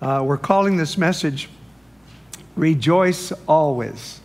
Uh, we're calling this message Rejoice Always.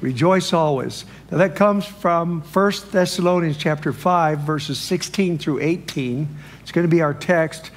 Rejoice always. Now that comes from 1 Thessalonians chapter 5 verses 16 through 18. It's going to be our text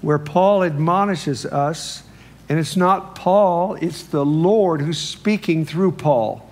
where Paul admonishes us and it's not Paul, it's the Lord who's speaking through Paul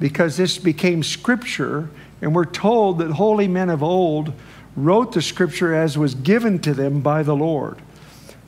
because this became scripture and we're told that holy men of old wrote the scripture as was given to them by the Lord.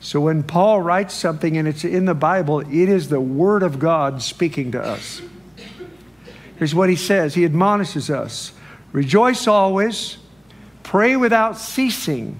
So when Paul writes something and it's in the Bible, it is the Word of God speaking to us. Here's what he says He admonishes us Rejoice always, pray without ceasing,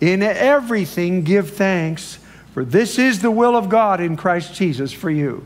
in everything give thanks, for this is the will of God in Christ Jesus for you.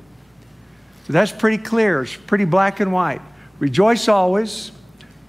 So that's pretty clear, it's pretty black and white. Rejoice always,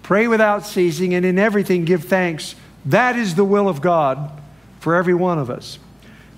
pray without ceasing, and in everything give thanks. That is the will of God for every one of us.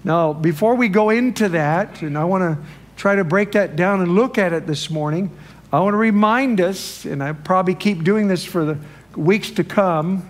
Now, before we go into that, and I want to try to break that down and look at it this morning, I want to remind us, and I probably keep doing this for the weeks to come,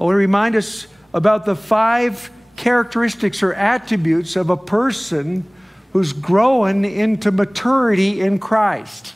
I want to remind us about the five characteristics or attributes of a person who's growing into maturity in Christ.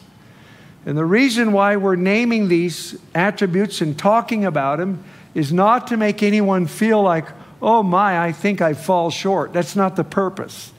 And the reason why we're naming these attributes and talking about them is not to make anyone feel like, oh my, I think I fall short. That's not the purpose.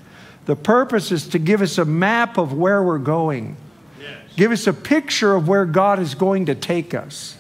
The purpose is to give us a map of where we're going give us a picture of where God is going to take us.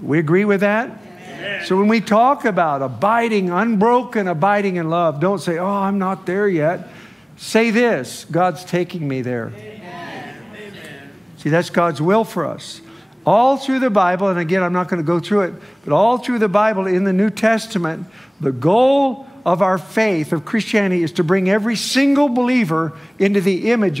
We agree with that? Amen. So when we talk about abiding, unbroken, abiding in love, don't say, oh, I'm not there yet. Say this God's taking me there. Amen. See, that's God's will for us. All through the Bible, and again, I'm not going to go through it, but all through the Bible in the New Testament, the goal of our faith, of Christianity, is to bring every single believer into the image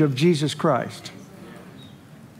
of Jesus Christ.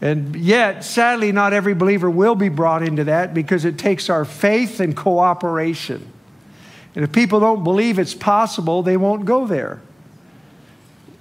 And yet, sadly, not every believer will be brought into that because it takes our faith and cooperation. And if people don't believe it's possible, they won't go there.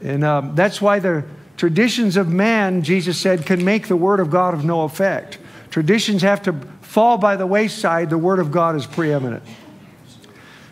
And um, that's why the traditions of man, Jesus said, can make the word of God of no effect. Traditions have to fall by the wayside, the word of God is preeminent.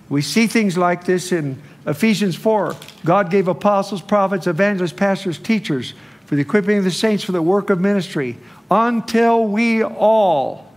We see things like this in Ephesians 4. God gave apostles, prophets, evangelists, pastors, teachers for the equipping of the saints for the work of ministry, until we all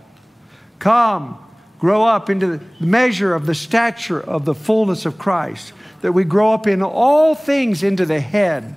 come, grow up into the measure of the stature of the fullness of Christ, that we grow up in all things into the head.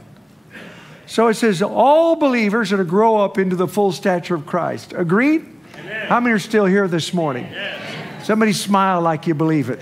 So it says, all believers are to grow up into the full stature of Christ. Agreed? Amen. How many are still here this morning? Yes. Somebody smile like you believe it.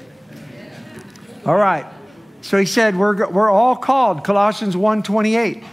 All right. So he said, we're, we're all called, Colossians 1.28.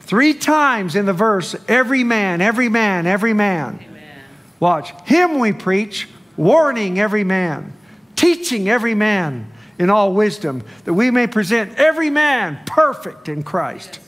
Three times in the verse, every man, every man, every man. Amen. Watch. Him we preach, warning every man, teaching every man in all wisdom, that we may present every man perfect in Christ.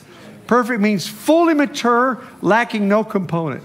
Perfect means fully mature, lacking no component.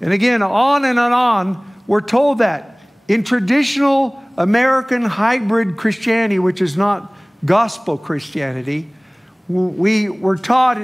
And again, on and on, we're told that in traditional American hybrid Christianity, which is not gospel Christianity, we were taught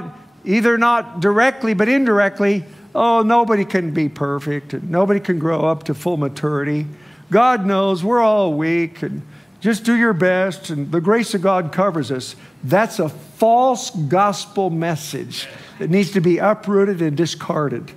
either not directly but indirectly, oh, nobody can be perfect and nobody can grow up to full maturity. God knows we're all weak and just do your best and the grace of God covers us. That's a false gospel message that needs to be uprooted and discarded.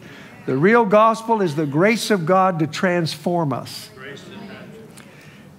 The real gospel is the grace of God to transform us.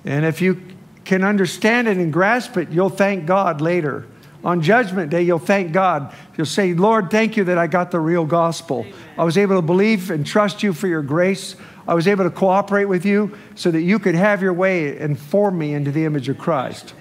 And if you can understand it and grasp it, you'll thank God later on Judgment Day, you'll thank God. You'll say, Lord, thank you that I got the real gospel. I was able to believe and trust you for your grace. I was able to cooperate with you so that you could have your way and form me into the image of Christ.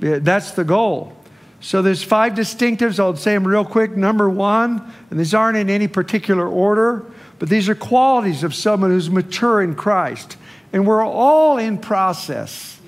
That's the goal. So there's five distinctives. I'll say them real quick. Number one, and these aren't in any particular order, but these are qualities of someone who's mature in Christ. And we're all in process.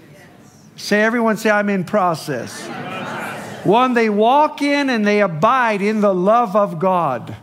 Say, everyone say, I'm in process. One, they walk in and they abide in the love of God.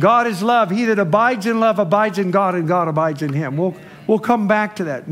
God is love. He that abides in love abides in God, and God abides in him. We'll, we'll come back to that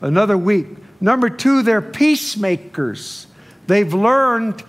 another week. Number two, they're peacemakers. They've learned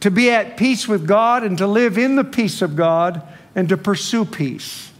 to be at peace with God and to live in the peace of God and to pursue peace.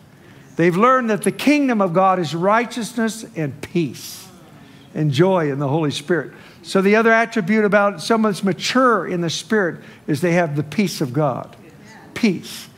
They've learned that the kingdom of God is righteousness and peace and joy in the Holy Spirit. So, the other attribute about someone that's mature in the Spirit is they have the peace of God. Peace.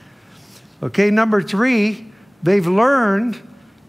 Okay, number three, they've learned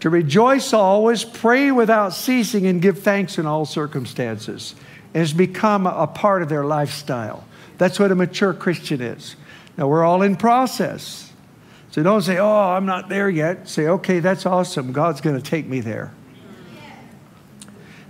to rejoice always, pray without ceasing, and give thanks in all circumstances. It's become a part of their lifestyle. That's what a mature Christian is. Now, we're all in process. So don't say, oh, I'm not there yet. Say, okay, that's awesome. God's going to take me there.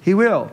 He will.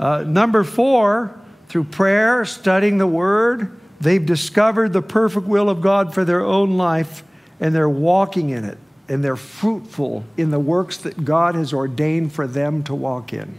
Uh, number four, through prayer, studying the Word, they've discovered the perfect will of God for their own life and they're walking in it and they're fruitful in the works that God has ordained for them to walk in.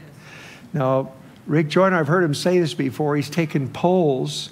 Now, Rick Joyner, I've heard him say this before. He's taken polls,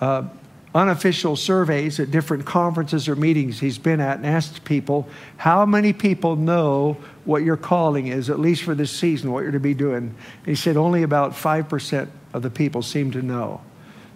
uh, unofficial surveys at different conferences or meetings he's been at, and asked people, How many people know what your calling is, at least for this season, what you're to be doing? And he said, Only about 5% of the people seem to know.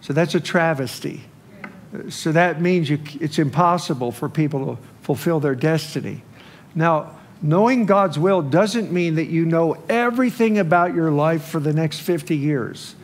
So that's a travesty. So that means you, it's impossible for people to fulfill their destiny. Now, knowing God's will doesn't mean that you know everything about your life for the next 50 years.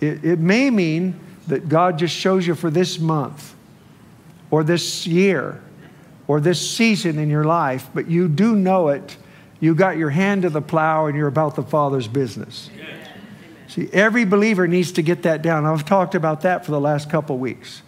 It, it may mean that God just shows you for this month or this year or this season in your life, but you do know it. You got your hand to the plow and you're about the Father's business. See, every believer needs to get that down. I've talked about that for the last couple weeks.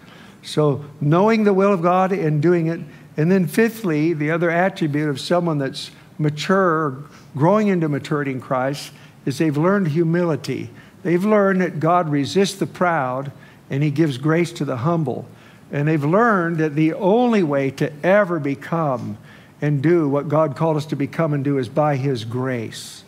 So, knowing the will of God and doing it. And then, fifthly, the other attribute of someone that's mature, growing into maturity in Christ, is they've learned humility. They've learned that God resists the proud and He gives grace to the humble. And they've learned that the only way to ever become and do what God called us to become and do is by His grace.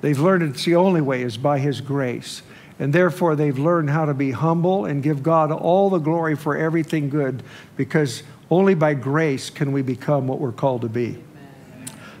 They've learned it's the only way is by His grace. And therefore, they've learned how to be humble and give God all the glory for everything good because only by grace can we become what we're called to be.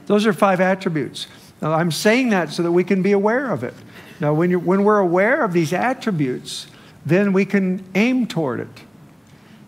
Those are five attributes. Now, I'm saying that so that we can be aware of it. Now, when, you when we're aware of these attributes, then we can aim toward it.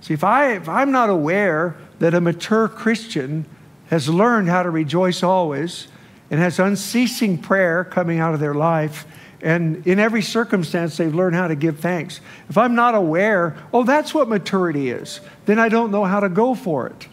See, if, I, if I'm not aware that a mature Christian has learned how to rejoice always and has unceasing prayer coming out of their life, and in every circumstance, they've learned how to give thanks. If I'm not aware, oh, that's what maturity is, then I don't know how to go for it.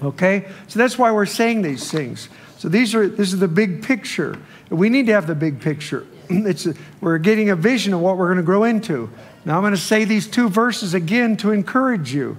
Okay? So that's why we're saying these things. So these are this is the big picture. We need to have the big picture. It's a, we're getting a vision of what we're going to grow into. Now I'm going to say these two verses again to encourage you.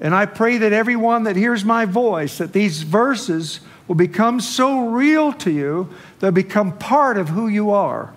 And I pray that everyone that hears my voice, that these verses will become so real to you, they'll become part of who you are.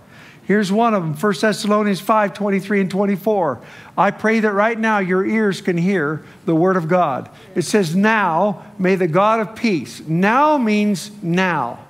Here's one of them 1 Thessalonians 5 23 and 24. I pray that right now your ears can hear the word of God. It says, Now may the God of peace. Now means now.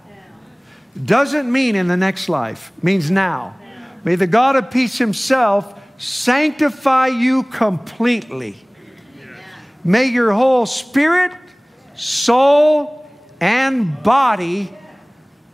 Doesn't mean in the next life, means now. May the God of peace himself sanctify you completely. May your whole spirit, soul, and body.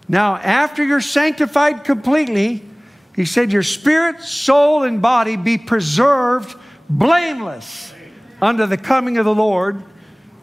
Now, after you're sanctified completely, he said, Your spirit, soul, and body be preserved blameless under the coming of the Lord.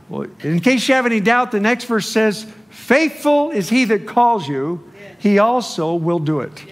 Well, in case you have any doubt, the next verse says, Faithful is he that calls you, he also will do it.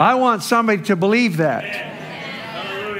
I want somebody to believe that.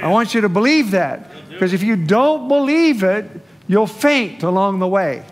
I want you to believe that. Because if you don't believe it, you'll faint along the way.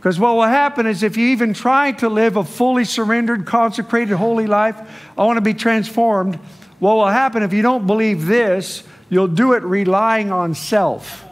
Because what will happen is if you even try to live a fully surrendered, consecrated, holy life, I want to be transformed. What will happen if you don't believe this, you'll do it relying on self.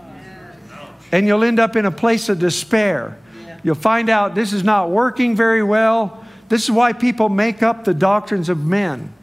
And you'll end up in a place of despair. You'll find out this is not working very well. This is why people make up the doctrines of men.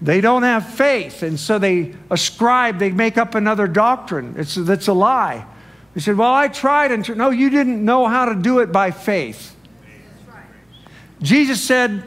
They don't have faith, and so they ascribe, they make up another doctrine. It's, that's a lie. He said, Well, I tried and no, you didn't know how to do it by faith. Jesus said,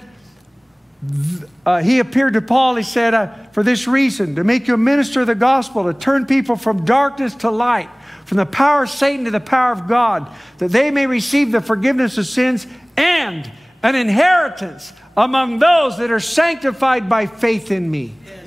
uh, He appeared to Paul, he said, uh, For this reason, to make you a minister of the gospel, to turn people from darkness to light, from the power of Satan to the power of God, that they may receive the forgiveness of sins and an inheritance among those that are sanctified by faith in me. Yes.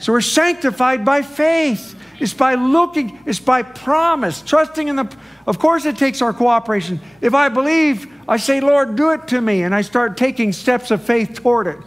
So we're sanctified by faith. It's by looking, it's by promise, trusting in the. Of course, it takes our cooperation. If I believe, I say, Lord, do it to me, and I start taking steps of faith toward it.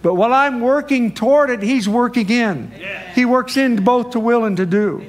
But while I'm working toward it, He's working in. He works in both to will and to do.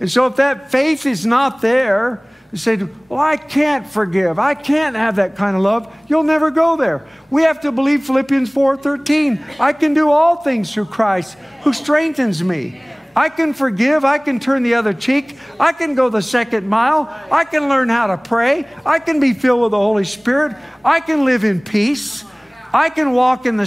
And so if that faith is not there, you say, Well, I can't forgive. I can't have that kind of love. You'll never go there. We have to believe Philippians 4:13. I can do all things through Christ who strengthens me. I can forgive. I can turn the other cheek. I can go the second mile. I can learn how to pray. I can be filled with the Holy Spirit. I can live in peace. I can walk in the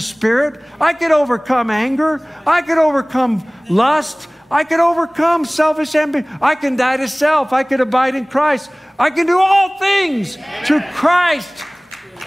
Spirit. I can overcome anger. I can overcome lust. I can overcome selfish ambition. I can die to self. I can abide in Christ. I can do all things through Christ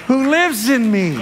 who lives in me.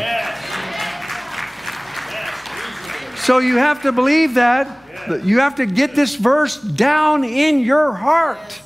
So you have to believe that. You have to get this verse down in your heart.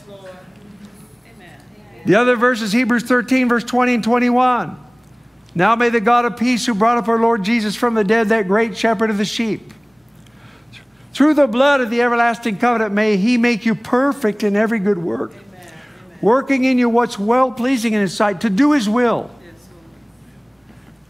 The other verse is Hebrews 13, verse 20 and 21. Now may the God of peace who brought up our Lord Jesus from the dead, that great shepherd of the sheep, through the blood of the everlasting covenant, may he make you perfect in every good work, working in you what's well pleasing in his sight, to do his will.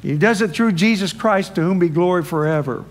He does it through Jesus Christ, to whom be glory forever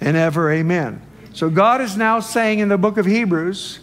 and ever. Amen. So God is now saying in the book of Hebrews,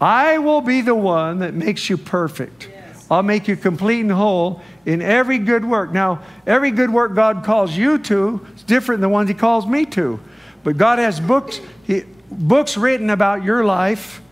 I will be the one that makes you perfect. I'll make you complete and whole in every good work. Now, every good work God calls you to is different than the ones He calls me to. But God has books, he, books written about your life.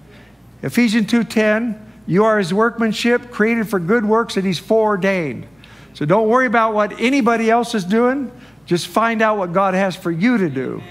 Ephesians 2:10, you are His workmanship, created for good works that He's foreordained. So don't worry about what anybody else is doing. Just find out what God has for you to do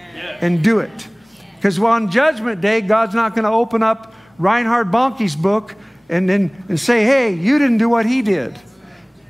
and do it. Because on Judgment Day, God's not going to open up Reinhard Bonnke's book and then and say, hey, you didn't do what he did.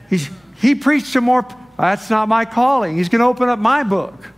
He's, he preached to more, that's not my calling. He's going to open up my book.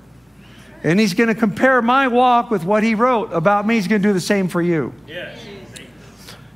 And he's going to compare my walk with what he wrote about me. He's going to do the same for you. Yes.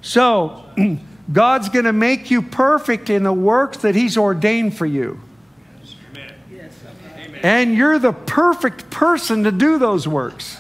So, God's going to make you perfect in the works that he's ordained for you. And you're the perfect person to do those works.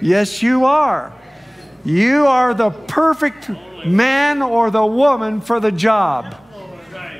Yes, you are. You are the perfect man or the woman for the job.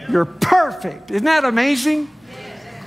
You're perfect. Isn't that amazing?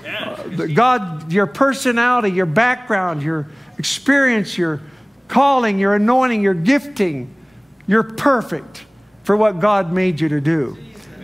Uh, God, your personality, your background, your experience, your calling, your anointing, your gifting, you're perfect for what God made you to do.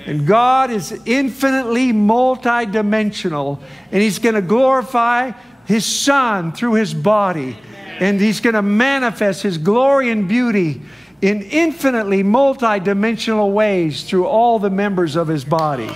And God is infinitely multidimensional, and He's going to glorify His Son through His body, and He's going to manifest His glory and beauty in infinitely multidimensional ways through all the members of His body.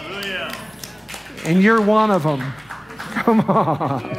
And you're one of them. Come on.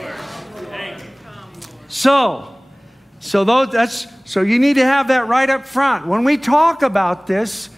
So, so those, that's so you need to have that right up front. When we talk about this,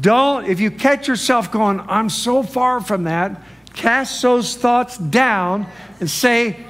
don't, if you catch yourself going, I'm so far from that, cast those thoughts down and say,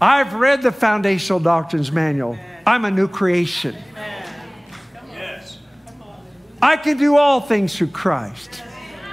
I've read the foundational doctrines manual. I'm a new creation. I can do all things through Christ.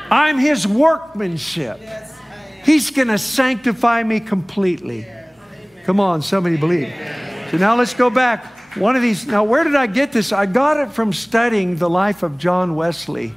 I'm his workmanship. He's going to sanctify me completely. Come on, somebody believe. So now let's go back. One of these, now where did I get this? I got it from studying the life of John Wesley.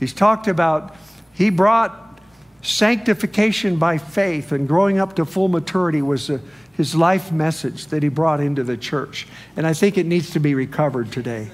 He's talked about, he brought sanctification by faith and growing up to full maturity was a, his life message that he brought into the church. And I think it needs to be recovered today.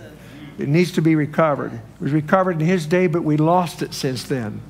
It needs to be recovered. It was recovered in his day, but we lost it since then.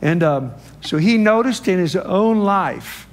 And um, so he noticed in his own life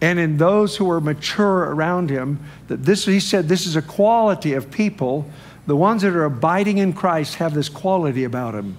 and in those who were mature around him that this, he said, this is a quality of people the ones that are abiding in Christ have this quality about them.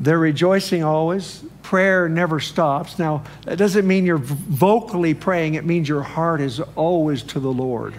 They're rejoicing always. Prayer never stops. Now, that doesn't mean you're vocally praying, it means your heart is always to the Lord.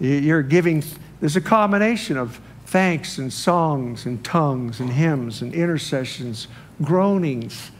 You're giving, there's a combination of thanks and songs and tongues and hymns and intercessions, groanings,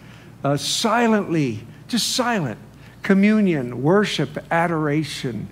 uh, silently, just silent, communion, worship, adoration,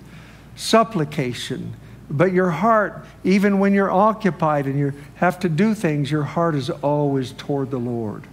supplication but your heart, even when you're occupied and you have to do things, your heart is always toward the Lord.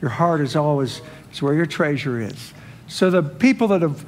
Your heart is always is where your treasure is. So the people that have,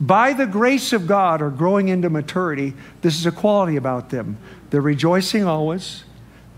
by the grace of God, are growing into maturity, this is a quality about them. They're rejoicing always.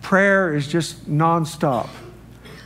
Prayer is just nonstop.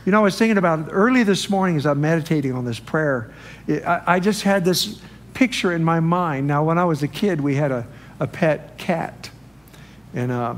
You know, I was thinking about it early this morning as I'm meditating on this prayer. I, I just had this picture in my mind. Now, when I was a kid, we had a, a pet cat. And uh,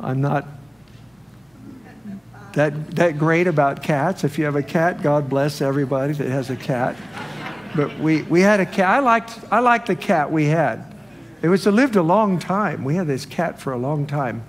I'm not that, that great about cats. If you have a cat, God bless everybody that has a cat. But we, we had a cat. I liked, I liked the cat we had. It was lived a long time. We had this cat for a long time.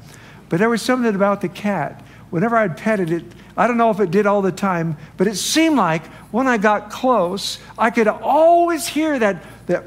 But there was something about the cat. Whenever I'd petted it, I don't know if it did all the time, but it seemed like when I got close, I could always hear that, that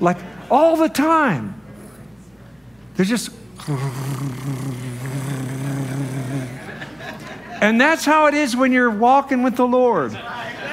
like all the time. There's just. And that's how it is when you're walking with the Lord.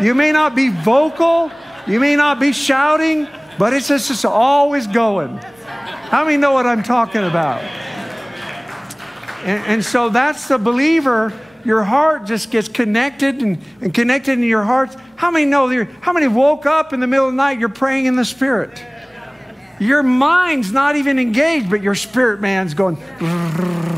You may not be vocal, you may not be shouting, but it's just it's always going. How many know what I'm talking about? And, and so that's the believer. Your heart just gets connected and, and connected in your heart. How many know? How many woke up in the middle of the night? You're praying in the Spirit. Your mind's not even engaged, but your spirit man's going.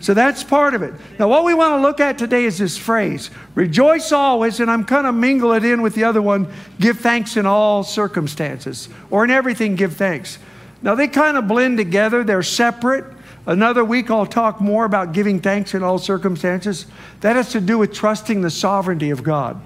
So that's part of it. Now, what we want to look at today is this phrase rejoice always, and I'm kind of mingle it in with the other one give thanks in all circumstances, or in everything, give thanks. Now, they kind of blend together, they're separate. Another week, I'll talk more about giving thanks in all circumstances. That has to do with trusting the sovereignty of God.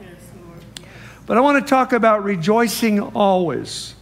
But I want to talk about rejoicing always.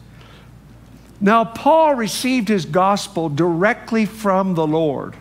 Now, Paul received his gospel directly from the Lord.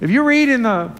If you read in, the,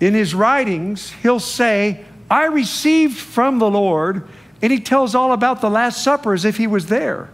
in his writings, he'll say, I received from the Lord, and he tells all about the Last Supper as if he was there.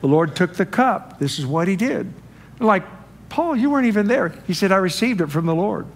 The Lord took the cup. This is what he did. Like, Paul, you weren't even there. He said, I received it from the Lord.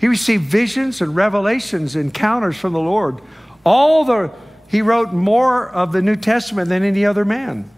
He received visions and revelations, encounters from the Lord. All the, he wrote more of the New Testament than any other man,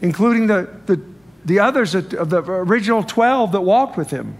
including the, the, the others of the original 12 that walked with him.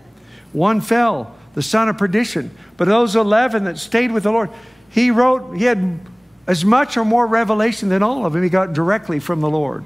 One fell, the son of perdition. But those 11 that stayed with the Lord, he wrote, he had as much or more revelation than all of them. He got directly from the Lord.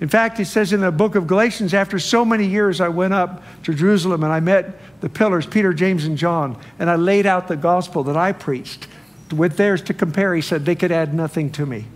In fact, he says in the book of Galatians, after so many years, I went up to Jerusalem and I met the pillars, Peter, James, and John, and I laid out the gospel that I preached with theirs to compare. He said they could add nothing to me.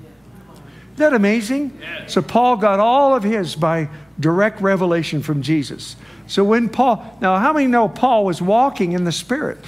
Isn't that amazing? So Paul got all of his by direct revelation from Jesus. So when Paul, now how many know Paul was walking in the Spirit?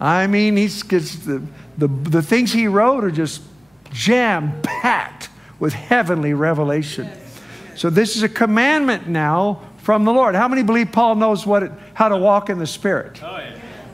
I mean, he's the, the, the things he wrote are just jam packed with heavenly revelation. So this is a commandment now from the Lord. How many believe Paul knows what it, how to walk in the Spirit? Oh,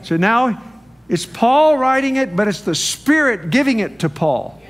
so now it's Paul writing it, but it's the Spirit giving it to Paul.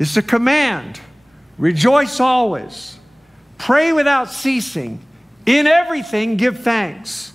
It's a command. Rejoice always. Pray without ceasing. In everything, give thanks.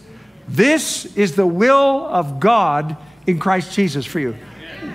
This is the will of God in Christ Jesus for you.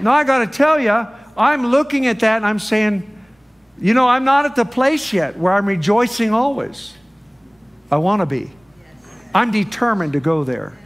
Now, I got to tell you, I'm looking at that and I'm saying, you know, I'm not at the place yet where I'm rejoicing always. I want to be. I'm determined to go there.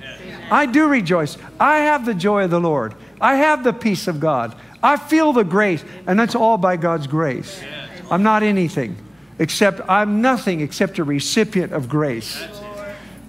I do rejoice. I have the joy of the Lord. I have the peace of God. I feel the grace, and that's all by God's grace. I'm not anything except I'm nothing except a recipient of grace.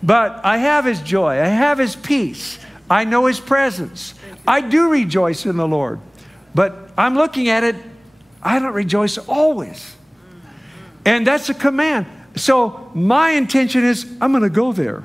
But I have His joy, I have His peace, I know His presence. I do rejoice in the Lord. But I'm looking at it, I don't rejoice always. And that's a command. So my intention is I'm going to go there.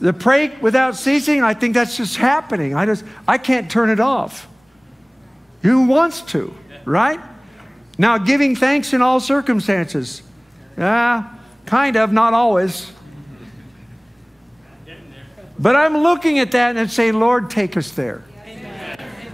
The pray without ceasing, I think that's just happening. I just I can't turn it off. Who wants to, right? Now, giving thanks in all circumstances. Yeah, kind of, not always. But I'm looking at that and saying, Lord, take us there.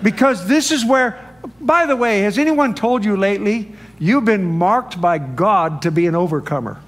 Because this is where, by the way, has anyone told you lately you've been marked by God to be an overcomer?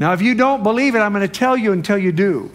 Now, if you don't believe it, I'm going to tell you until you do.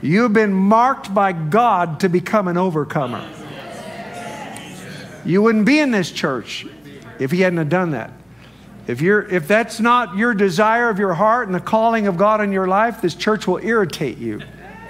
You've been marked by God to become an overcomer. You wouldn't be in this church if he hadn't have done that. If, you're, if that's not your desire of your heart and the calling of God in your life, this church will irritate you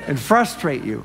and frustrate you.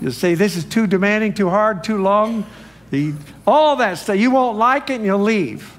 You'll say, This is too demanding, too hard, too long. The, all that stuff. You won't like it and you'll leave.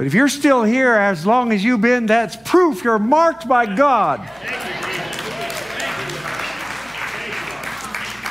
But if you're still here as long as you've been, that's proof you're marked by God.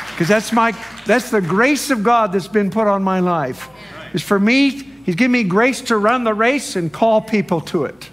Because that's my that's the grace of God that's been put on my life. Is for me, He's given me grace to run the race and call people to it.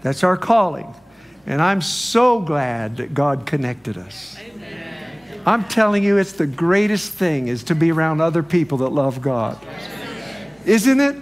That's our calling. And I'm so glad that God connected us. I'm telling you, it's the greatest thing is to be around other people that love God. Isn't it?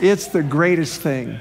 It's the greatest thing.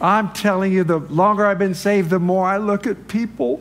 I'm telling you, the longer I've been saved, the more I look at people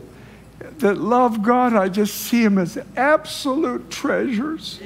that love God, I just see them as absolute treasures.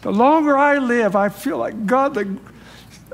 The longer I live, I feel like God, the,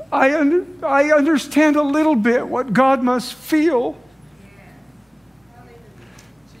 I, under, I understand a little bit what God must feel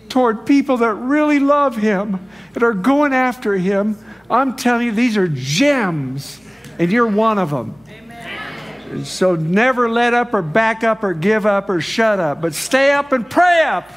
toward people that really love Him, that are going after Him. I'm telling you, these are gems, and you're one of them. Amen. So never let up or back up or give up or shut up, but stay up and pray up.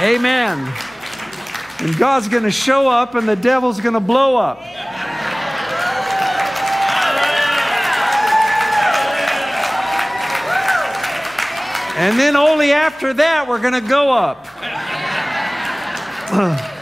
Amen. And God's going to show up and the devil's going to blow up. And then only after that we're going to go up.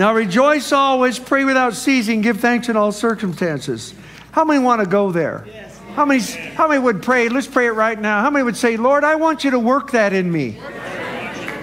now rejoice always, pray without ceasing, give thanks in all circumstances. How many want to go there? How many, how many would pray? Let's pray it right now. How many would say, Lord, I want you to work that in me?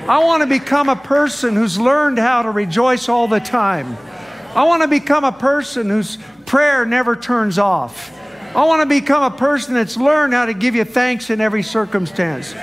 I want to become a person who's learned how to rejoice all the time. I want to become a person whose prayer never turns off. I want to become a person that's learned how to give you thanks in every circumstance.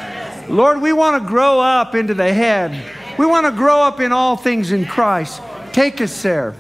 Lord, we want to grow up into the head. We want to grow up in all things in Christ. Take us there.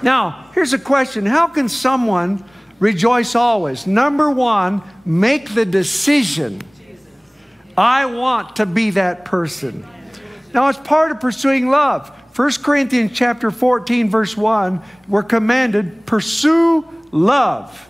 Now, here's a question How can someone rejoice always? Number one, make the decision I want to be that person. Now, it's part of pursuing love. 1 Corinthians chapter 14, verse 1, we're commanded, pursue love.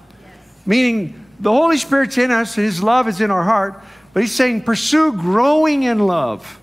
Meaning the Holy Spirit's in us, His love is in our heart, but He's saying, pursue growing in love.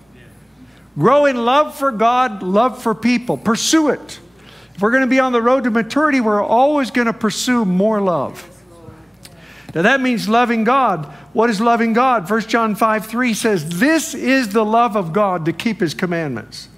Grow in love for God, love for people. Pursue it. If we're going to be on the road to maturity, we're always going to pursue more love. Now that means loving God. What is loving God? 1 John 5 3 says, This is the love of God to keep his commandments.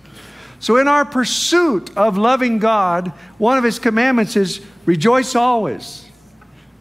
So, in our pursuit of loving God, one of his commandments is rejoice always,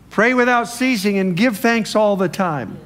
pray without ceasing, and give thanks all the time.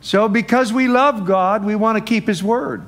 So, because we love God, we want to keep his word.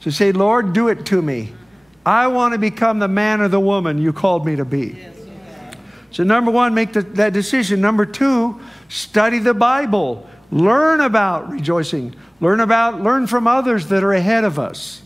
So, say, Lord, do it to me. I want to become the man or the woman you called me to be. So, number one, make the, that decision. Number two, study the Bible. Learn about rejoicing. Learn about, learn from others that are ahead of us.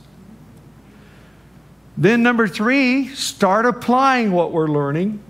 Then, number three, start applying what we're learning.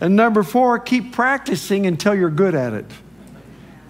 And number four, keep practicing until you're good at it.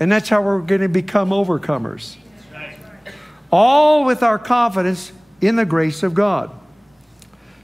And that's how we're going to become overcomers. All with our confidence in the grace of God.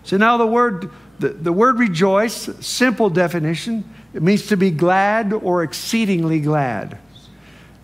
So now the word, the, the word rejoice, simple definition, it means to be glad or exceedingly glad.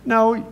Now,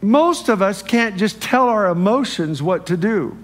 most of us can't just tell our emotions what to do.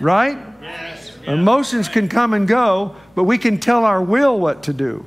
Right? Yes. Emotions can come and go, but we can tell our will what to do.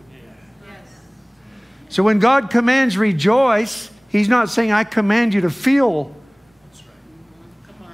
So when God commands rejoice, He's not saying, I command you to feel.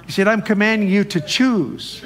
He said, I'm commanding you to choose.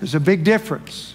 There's a big difference.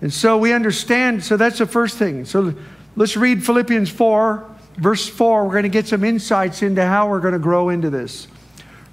And so we understand, so that's the first thing. So let's read Philippians 4, verse 4. We're going to get some insights into how we're going to grow into this.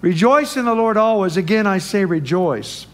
Rejoice in the Lord always. Again, I say rejoice.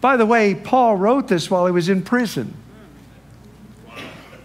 By the way, Paul wrote this while he was in prison.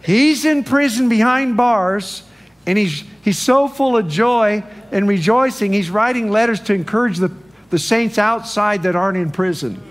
He's in prison behind bars, and he's, he's so full of joy and rejoicing, he's writing letters to encourage the, the saints outside that aren't in prison.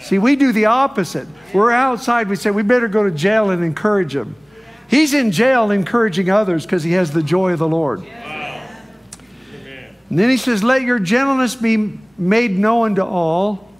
See, we do the opposite. We're outside, we say, we better go to jail and encourage them. He's in jail encouraging others because he has the joy of the Lord. And then he says, Let your gentleness be made known to all.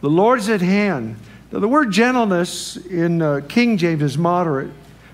The Lord's at hand. Now, the word gentleness in uh, King James is moderate,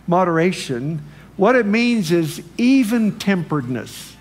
moderation. What it means is even temperedness.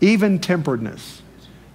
Even temperedness.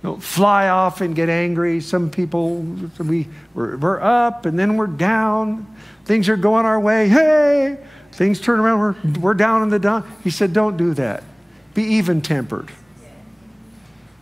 don't fly off and get angry. Some people, we, we're, we're up and then we're down. Things are going our way. Hey, things turn around. We're, we're down in the down. He said, don't do that. Be even tempered.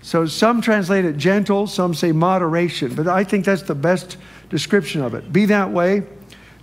So some translate it gentle, some say moderation, but I think that's the best description of it. Be that way.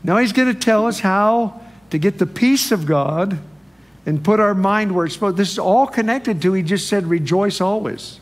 Now he's going to tell us how to get the peace of God and put our mind where it's supposed. This is all connected to. He just said, "Rejoice always."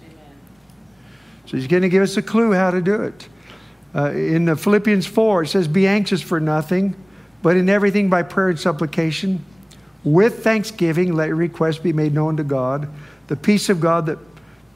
So he's going to give us a clue how to do it. Uh, in the Philippians 4, it says, Be anxious for nothing, but in everything by prayer and supplication, with thanksgiving, let your requests be made known to God. The peace of God that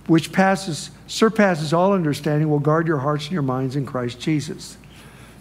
which passes, surpasses all understanding will guard your hearts and your minds in Christ Jesus.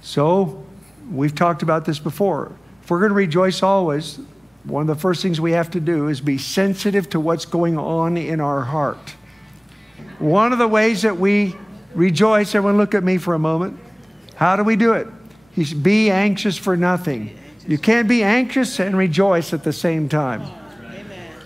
So, we've talked about this before. If we're going to rejoice always, one of the first things we have to do is be sensitive to what's going on in our heart. One of the ways that we rejoice, everyone look at me for a moment. How do we do it? Be anxious for nothing. You can't be anxious and rejoice at the same time.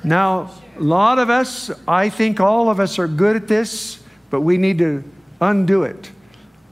Now, a lot of us, I think all of us are good at this, but we need to undo it.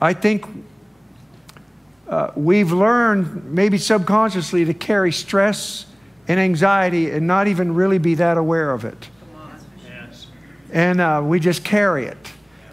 I think uh, we've learned, maybe subconsciously, to carry stress and anxiety and not even really be that aware of it and uh, we just carry it.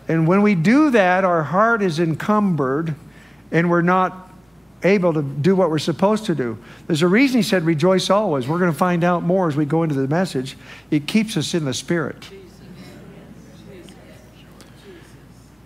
And when we do that, our heart is encumbered and we're not able to do what we're supposed to do. There's a reason he said, rejoice always. We're going to find out more as we go into the message. It keeps us in the spirit.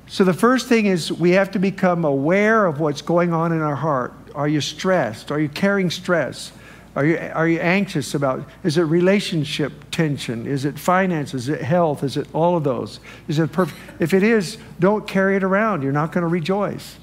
So the first thing is we have to become aware of what's going on in our heart. Are you stressed? Are you carrying stress? Are you, are you anxious about? Is it relationship tension? Is it finances? Is it health? Is it all of those? Is it perfect? If it is, don't carry it around. You're not going to rejoice.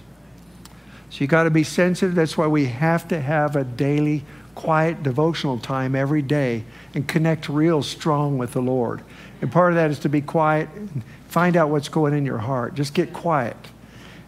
So you got to be sensitive. That's why we have to have a daily quiet devotional time every day and connect real strong with the Lord. And part of that is to be quiet and find out what's going in your heart. Just get quiet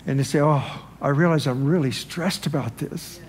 and to say, "Oh, I realize I'm really stressed about this."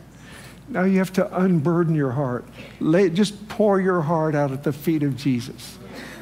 Now you have to unburden your heart. Lay, just pour your heart out at the feet of Jesus.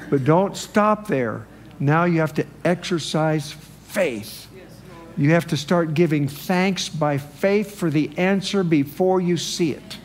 But don't stop there. Now you have to exercise faith. You have to start giving thanks by faith for the answer before you see it.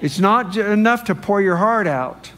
It's not enough to pour your heart out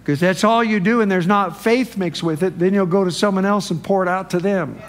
because that's all you do and there's not faith mixed with it. Then you'll go to someone else and pour it out to them.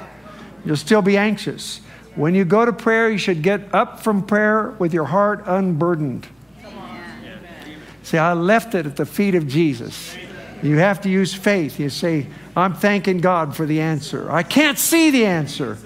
You'll still be anxious. When you go to prayer, you should get up from prayer with your heart unburdened. Say, I left it at the feet of Jesus. You have to use faith. You say, I'm thanking God for the answer. I can't see the answer,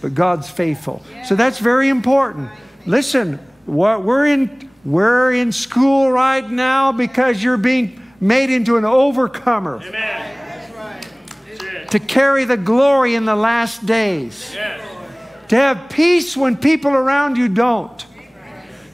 but God's faithful. So that's very important. Listen, what we're in, we're in school right now because you're being made into an overcomer. To carry the glory in the last days. Yes to have peace when people around you don't.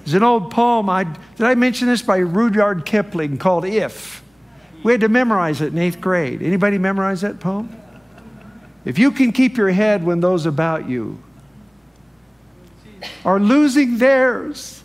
There's an old poem, I, did I mention this by Rudyard Kipling called If? We had to memorize it in eighth grade. Anybody memorize that poem? If you can keep your head when those about you are losing theirs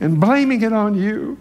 and blaming it on you.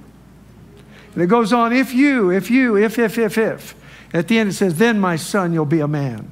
And it goes on, if you, if you, if, if, if, if. At the end it says, then my son, you'll be a man.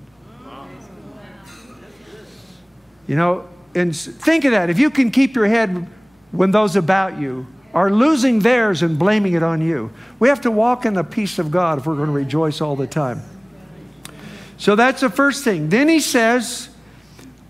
You know, and think of that. If you can keep your head when those about you are losing theirs and blaming it on you, we have to walk in the peace of God if we're going to rejoice all the time. So that's the first thing. Then he says,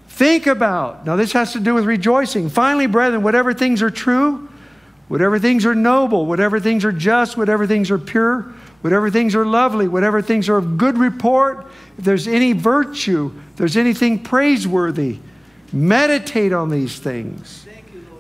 think about. Now, this has to do with rejoicing. Finally, brethren, whatever things are true, whatever things are noble, whatever things are just, whatever things are pure, whatever things are lovely, whatever things are of good report, if there's any virtue, if there's anything praiseworthy, Meditate on these things.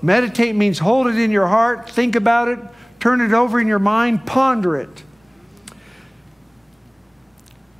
Meditate means hold it in your heart, think about it, turn it over in your mind, ponder it.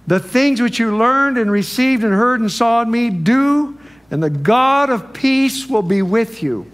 The things which you learned and received and heard and saw in me, do, and the God of peace will be with you.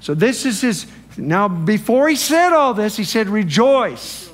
So, this is his. Now, before he said all this, he said, rejoice.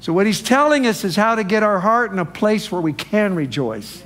So, what he's telling us is how to get our heart in a place where we can rejoice.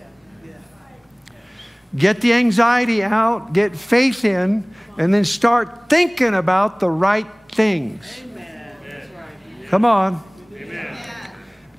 Get the anxiety out, get faith in, and then start thinking about the right things. Come on.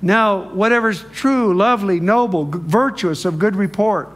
Now, whatever's true, lovely, noble, virtuous, of good report.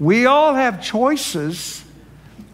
We all have choices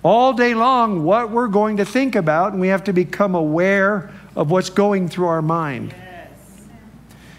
all day long what we're going to think about, and we have to become aware of what's going through our mind. Yes.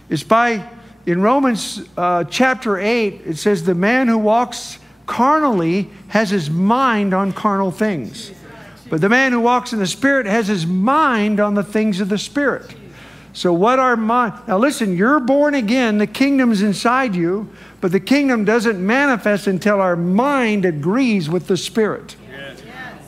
It's by, in Romans uh, chapter 8, it says, The man who walks carnally has his mind on carnal things. But the man who walks in the Spirit has his mind on the things of the Spirit. So, what our mind, now listen, you're born again, the kingdom's inside you, but the kingdom doesn't manifest until our mind agrees with the Spirit.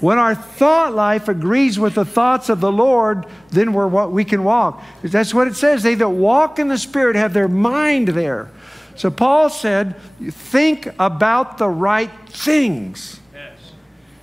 When our thought life agrees with the thoughts of the Lord, then we're what we can walk. That's what it says. They that walk in the Spirit have their mind there. So Paul said, think about the right things. Yes.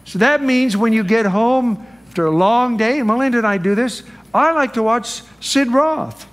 So that means when you get home after a long day, and Melinda and I do this, I like to watch Sid Roth.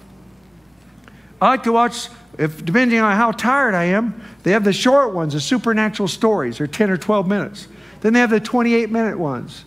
I like to watch, if depending on how tired I am, they have the short ones, the supernatural stories. They're 10 or 12 minutes. Then they have the 28 minute ones.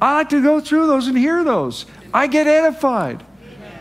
I like to go through those and hear those. I get edified.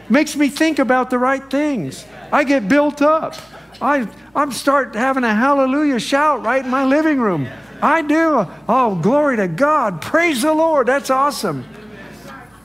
Makes me think about the right things. I get built up. I, I'm start having a hallelujah shout right in my living room. I do. Oh, glory to God. Praise the Lord. That's awesome.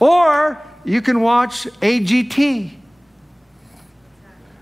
Or you can watch AGT,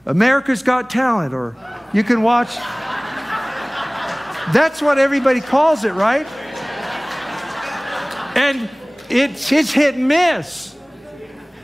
America's Got Talent, or you can watch. That's what everybody calls it, right? And it's, it's hit and miss.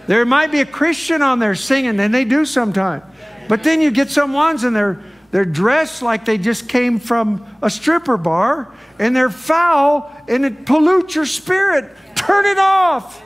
There might be a Christian on there singing, and they do sometimes. But then you get some ones and they're, they're dressed like they just came from a stripper bar, and they're foul, and it pollutes your spirit. Turn it off.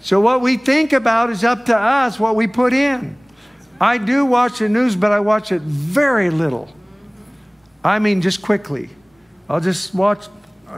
So, what we think about is up to us, what we put in. I do watch the news, but I watch it very little. I mean, just quickly. I'll just watch,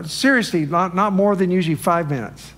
seriously, not, not more than usually five minutes.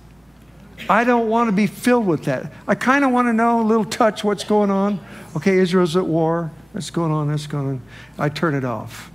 I don't want to be filled with that. I kind of want to know a little touch what's going on. Okay, Israel's at war. What's going on? What's going on? I turn it off.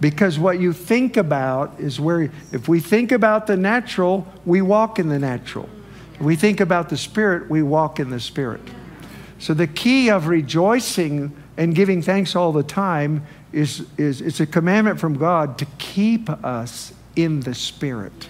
Because what you think about is where, if we think about the natural, we walk in the natural we think about the Spirit, we walk in the Spirit. So the key of rejoicing and giving thanks all the time is, is it's a commandment from God to keep us in the Spirit.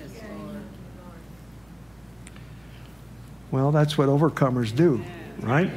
Well, that's what overcomers do, right?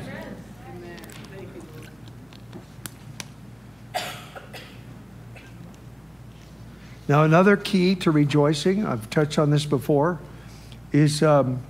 Now, another key to rejoicing, I've touched on this before, is um,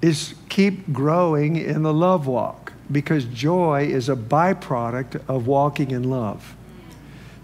is keep growing in the love walk because joy is a byproduct of walking in love.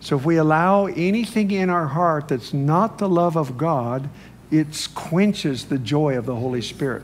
So if we allow anything in our heart that's not the love of God, it quenches the joy of the Holy Spirit.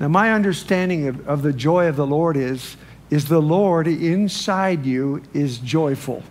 Now, my understanding of, of the joy of the Lord is, is the Lord inside you is joyful.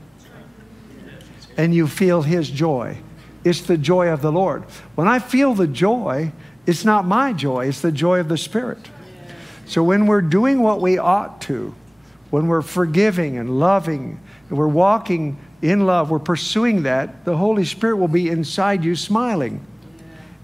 And you feel His joy. It's the joy of the Lord. When I feel the joy, it's not my joy, it's the joy of the Spirit. So when we're doing what we ought to, when we're forgiving and loving, and we're walking in love, we're pursuing that, the Holy Spirit will be inside you smiling.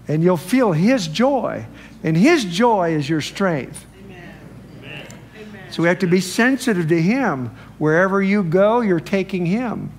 And you'll feel His joy. And His joy is your strength. So we have to be sensitive to Him. Wherever you go, you're taking Him.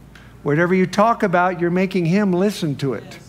Whatever you talk about, you're making Him listen to it.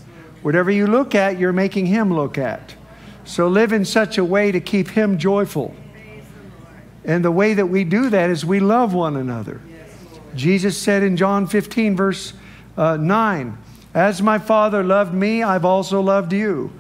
Whatever you look at, you're making Him look at. So live in such a way to keep Him joyful. And the way that we do that is we love one another. Jesus said in John 15, verse uh, 9, As my Father loved me, I've also loved you.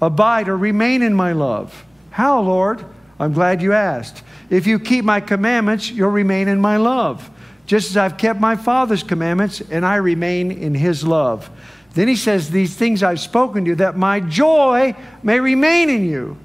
Abide or remain in my love. How, Lord? I'm glad you asked. If you keep my commandments, you'll remain in my love, just as I've kept my Father's commandments and I remain in his love. Then he says, These things I've spoken to you, that my joy may remain in you,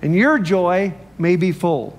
and your joy may be full.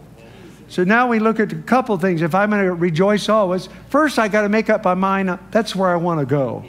So now we look at a couple things. If I'm going to rejoice always, first I got to make up my mind that's where I want to go.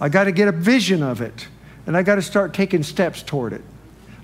I got to get a vision of it, and I got to start taking steps toward it.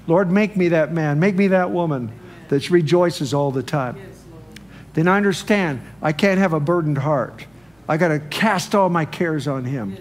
Lord, make me that man, make me that woman that rejoices all the time. then I understand I can't have a burdened heart. I got to cast all my cares on Him.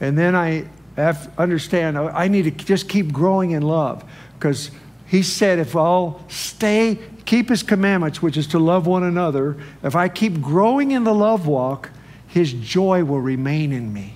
And then I, have understand, I need to just keep growing in love because he said, if I'll stay, keep his commandments, which is to love one another, if I keep growing in the love walk, his joy will remain in me.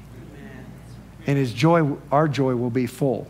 And his joy, our joy will be full.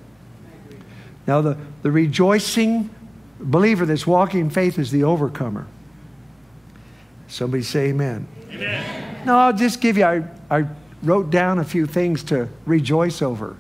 Now, the, the rejoicing believer that's walking in faith is the overcomer. Somebody say amen. amen. No, I'll just give you, I, I wrote down a few things to rejoice over.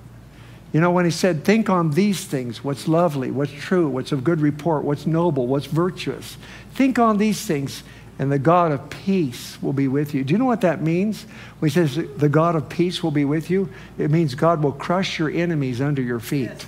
You know, when he said, think on these things what's lovely, what's true, what's of good report, what's noble, what's virtuous. Think on these things, and the God of peace will be with you. Do you know what that means? When he says, the God of peace will be with you, it means God will crush your enemies under your feet.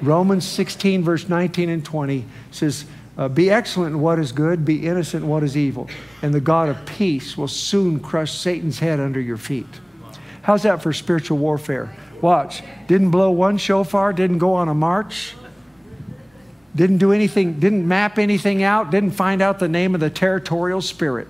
Romans 16, verse 19 and 20 says, uh, Be excellent in what is good, be innocent in what is evil, and the God of peace will soon crush Satan's head under your feet. How's that for spiritual warfare? Watch. Didn't blow one shofar, didn't go on a march, didn't do anything, didn't map anything out, didn't find out the name of the territorial spirit.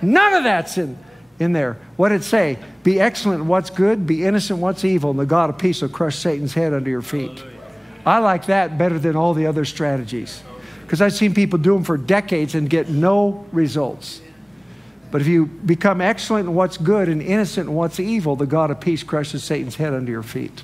None of that's in, in there. What did it say? Be excellent in what's good, be innocent in what's evil, and the God of peace will crush Satan's head under your feet. I like that better than all the other strategies because I've seen people do them for decades and get no results. But if you become excellent in what's good and innocent in what's evil, the God of peace crushes Satan's head under your feet.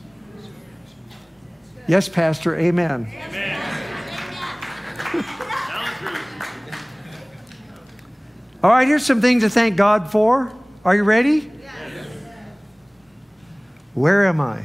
Yes, Pastor, amen. amen. All right, here's some things to thank God for. Are you ready? Yes. Where am I?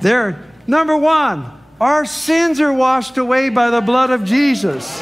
There. Number one, our sins are washed away by the blood of Jesus.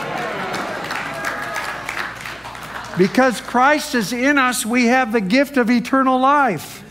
Because Christ is in us, we have the gift of eternal life.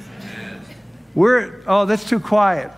We're, oh, that's too quiet.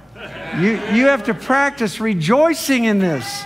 You, you have to practice rejoicing in this.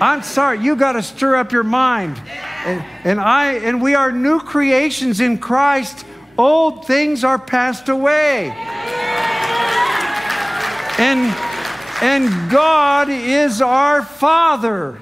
I'm sorry, you got to stir up your mind. And, and, I, and we are new creations in Christ. Old things are passed away. And, and God is our Father.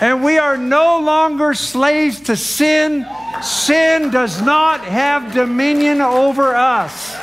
And we are no longer slaves to sin. Sin does not have dominion over us.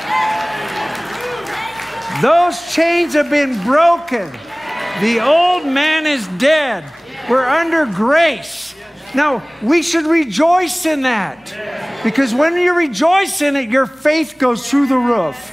Those chains have been broken. The old man is dead. We're under grace. Now, we should rejoice in that. Because when you rejoice in it, your faith goes through the roof.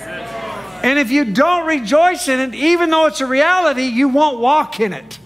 And if you don't rejoice in it, even though it's a reality, you won't walk in it.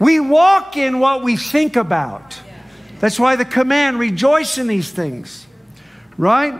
We walk in what we think about. That's why the command, rejoice in these things. Right?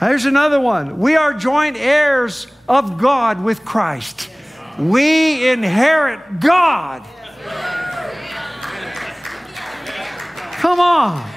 Here's another one. We are joint heirs of God with Christ. We inherit God. Come on.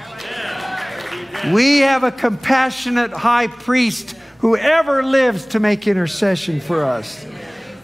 We have a compassionate high priest who ever lives to make intercession for us.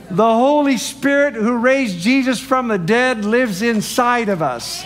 The Holy Spirit who raised Jesus from the dead lives inside of us.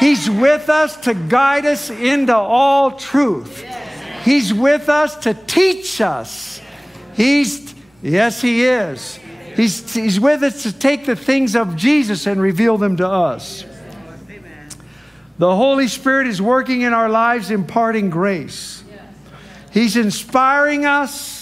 He's with us to guide us into all truth. He's with us to teach us. He's, yes, He is. He's, he's with us to take the things of Jesus and reveal them to us. The Holy Spirit is working in our lives, imparting grace. He's inspiring us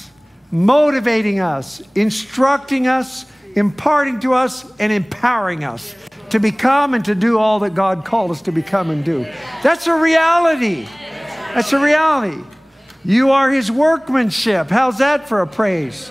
motivating us, instructing us, imparting to us, and empowering us to become and to do all that God called us to become and do. That's a reality. That's a reality. You are His workmanship. How's that for a praise?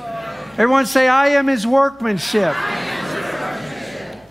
Everyone say, I am His workmanship.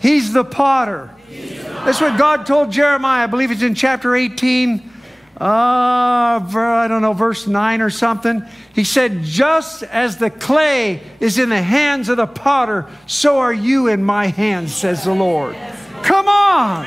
He's the potter. That's what God told Jeremiah. I believe it's in chapter 18 uh, I don't know, verse 9 or something. He said, Just as the clay is in the hands of the potter, so are you in my hands, says the Lord. Come on.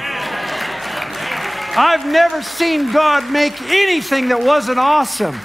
I've never seen God make anything that wasn't awesome.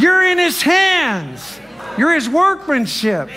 You're in His hands, you're His workmanship.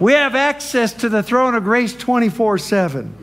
We have access to the throne of grace 24 7.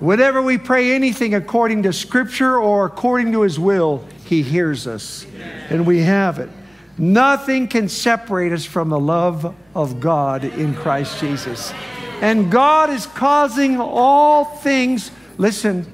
Whenever we pray anything according to Scripture or according to His will, He hears us. And we have it. Nothing can separate us from the love of God in Christ Jesus. And God is causing all things, listen,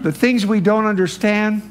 the things we don't understand,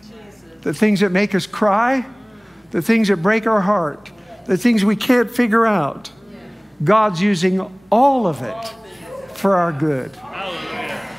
the things that make us cry, the things that break our heart, the things we can't figure out. God's using all of it for our good.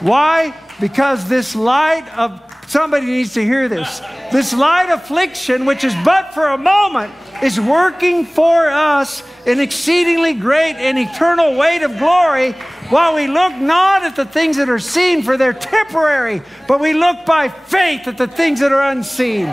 Why? Because this light of, somebody needs to hear this, this light affliction, which is but for a moment, is working for us an exceedingly great and eternal weight of glory while we look not at the things that are seen, for they're temporary, but we look by faith at the things that are unseen.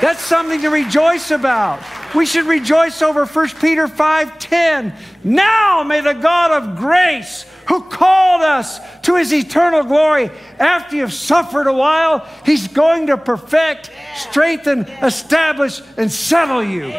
That's something to rejoice about. We should rejoice over 1 Peter 5:10. Now may the God of grace who called us to his eternal glory after you've suffered a while, he's going to perfect, strengthen, establish and settle you.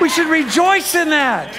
We should rejoice in that.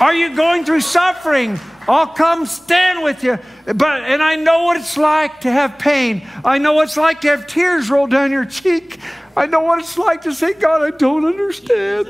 Are you going through suffering? I'll come stand with you. But and I know what it's like to have pain. I know what it's like to have tears roll down your cheek. I know what it's like to say, God, I don't understand.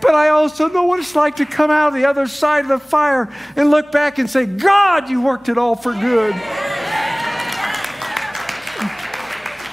But I also know what it's like to come out of the other side of the fire and look back and say, God, you worked it all for good.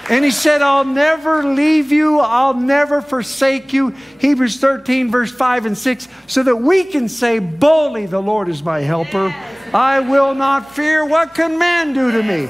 And he said, I'll never leave you, I'll never forsake you. Hebrews 13, verse 5 and 6, so that we can say boldly, The Lord is my helper. I will not fear. What can man do to me?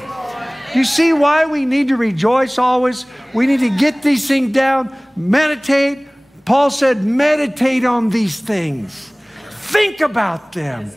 You see why we need to rejoice always? We need to get these things down, meditate. Paul said, meditate on these things, think about them,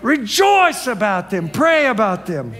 rejoice about them, pray about them.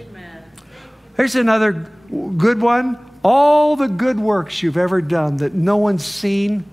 Here's another good one. All the good works you've ever done that no one's seen,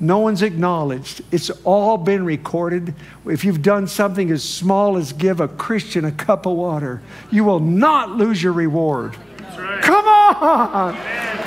no one's acknowledged, it's all been recorded. If you've done something as small as give a Christian a cup of water, you will not lose your reward. Right. Come on!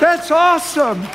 That's awesome.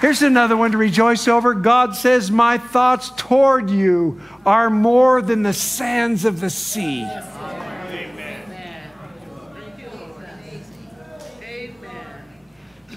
Here's another one to rejoice over. God says, My thoughts toward you are more than the sands of the sea. Amen.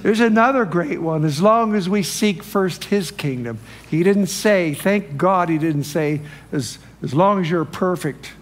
There's another great one. As long as we seek first His kingdom. He didn't say, thank God He didn't say, as, as long as you're perfect.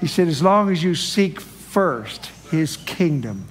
He said, as long as you seek first His kingdom,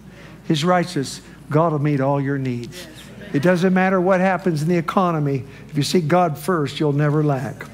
His righteousness, God will meet all your needs. It doesn't matter what happens in the economy. If you seek God first, you'll never lack.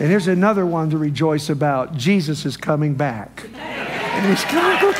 And here's another one to rejoice about Jesus is coming back. And he's coming.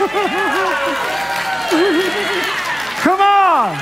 Come on.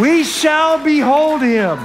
We shall behold him.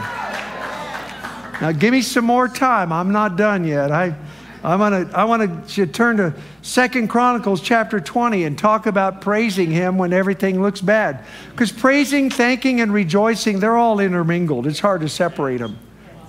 Now, give me some more time. I'm not done yet. I, I want to I want to turn to Second Chronicles chapter 20 and talk about praising him when everything looks bad. Because praising, thanking, and rejoicing, they're all intermingled. It's hard to separate them.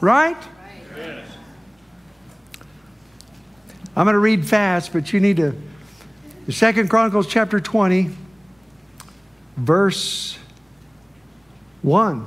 Right? I'm going to read fast, but you need to. Second Chronicles chapter 20 verse 1.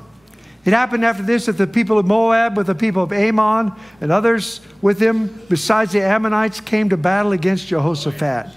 It happened after this that the people of Moab with the people of Ammon and others with them, besides the Ammonites, came to battle against Jehoshaphat.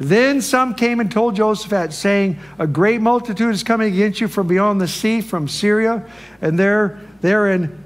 Then some came and told Jehoshaphat, saying, A great multitude is coming against you from beyond the sea, from Syria, and they're, they're in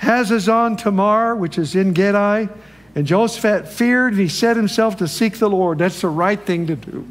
Hazazon Tamar, which is En Gedi. And Jehoshaphat feared, and he set himself to seek the Lord. That's the right thing to do.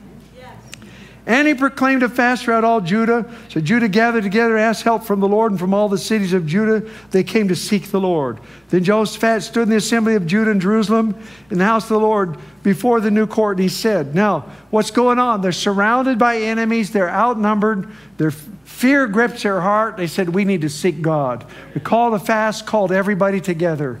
And he proclaimed a fast throughout all Judah. So Judah gathered together, asked help from the Lord, and from all the cities of Judah they came to seek the Lord. Then Jehoshaphat stood in the assembly of Judah and Jerusalem in the house of the Lord before the new court, and he said, Now, what's going on? They're surrounded by enemies, they're outnumbered, their fear grips their heart. They said, We need to seek God. We called a fast, called everybody together.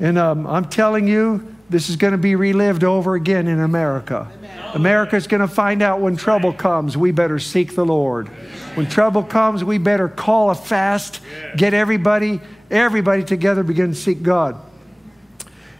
And um, I'm telling you, this is going to be relived over again in America. America is going to find out when trouble comes, we better seek the Lord. When trouble comes, we better call a fast, get everybody, everybody together, begin to seek God.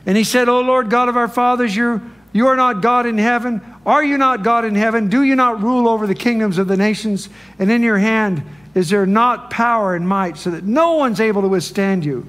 And he said, O Lord God of our fathers, you're you are not God in heaven. Are you not God in heaven? Do you not rule over the kingdoms of the nations? And in your hand is there not power and might so that no one's able to withstand you?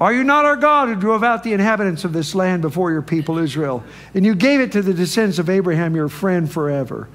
Are you not our God who drove out the inhabitants of this land before your people Israel? And you gave it to the descendants of Abraham, your friend, forever.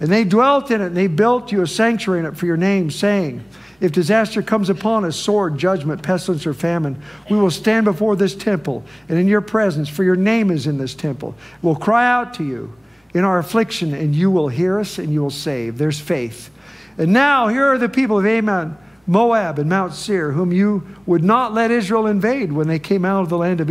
And they dwelt in it, and they built you a sanctuary in it for your name, saying, If disaster comes upon us, sword, judgment, pestilence, or famine, we will stand before this temple and in your presence, for your name is in this temple. We'll cry out to you, in our affliction, and you will hear us and you will save. There's faith. And now, here are the people of Ammon, Moab, and Mount Seir, whom you would not let Israel invade when they came out of the land of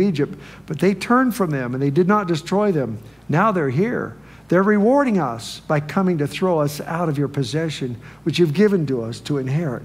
Egypt. But they turned from them and they did not destroy them. Now they're here. They're rewarding us by coming to throw us out of your possession, which you've given to us to inherit.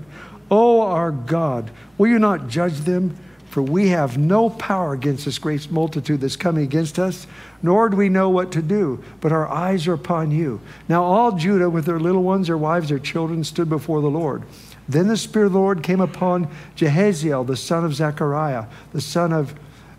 O oh, our God, will you not judge them? For we have no power against this great multitude that's coming against us, nor do we know what to do, but our eyes are upon you. Now all Judah, with their little ones, their wives, their children, stood before the Lord. Then the Spirit of the Lord came upon Jehaziel, the son of Zechariah, the son of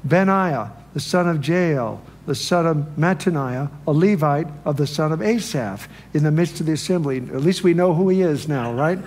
Benaiah, the son of Jael, the son of Mattaniah, a Levite of the son of Asaph, in the midst of the assembly. At least we know who he is now, right?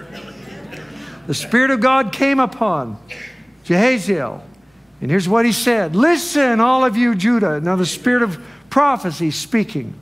The Spirit of God came upon Jehaziel. And here's what he said Listen, all of you, Judah. Now, the spirit of prophecy speaking.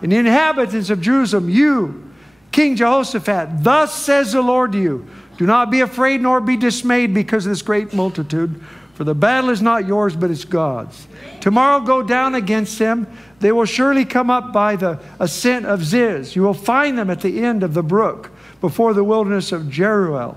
And the inhabitants of Jerusalem, you, King Jehoshaphat, thus says the Lord to you Do not be afraid nor be dismayed because of this great multitude, for the battle is not yours, but it's God's. Tomorrow go down against them. They will surely come up by the ascent of Ziz. You will find them at the end of the brook, before the wilderness of Jeruel.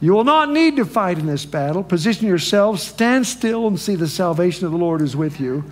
You will not need to fight in this battle. Position yourselves, stand still, and see the salvation of the Lord is with you.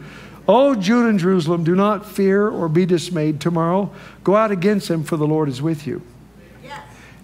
O Judah and Jerusalem, do not fear or be dismayed. Tomorrow, go out against them, for the Lord is with you.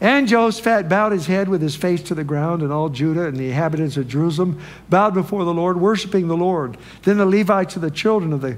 And Jehoshaphat bowed his head with his face to the ground, and all Judah and the inhabitants of Jerusalem bowed before the Lord, worshiping the Lord. Then the Levites of the children of the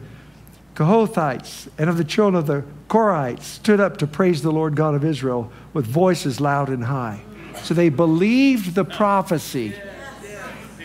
Kohathites and of the children of the Korahites stood up to praise the Lord God of Israel with voices loud and high. So they believed the prophecy.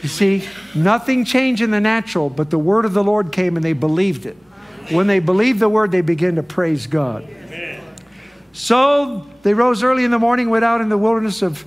You see, nothing changed in the natural, but the word of the Lord came and they believed it. When they believed the word, they began to praise God. So they rose early in the morning, went out in the wilderness of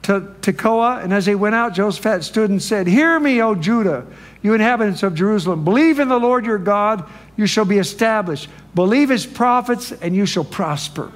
Tekoa, and as they went out, Jehoshaphat stood and said, Hear me, O Judah, you inhabitants of Jerusalem. Believe in the Lord your God, you shall be established. Believe his prophets, and you shall prosper.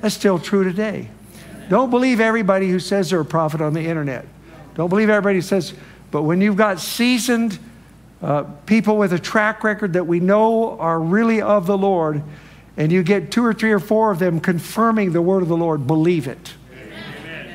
That's still true today. Don't believe everybody who says they're a prophet on the internet. Don't believe everybody who says, but when you've got seasoned uh, people with a track record that we know are really of the Lord, and you get two or three or four of them confirming the word of the Lord, believe it. Amen.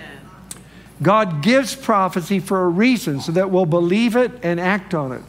God gives prophecy for a reason so that we'll believe it and act on it.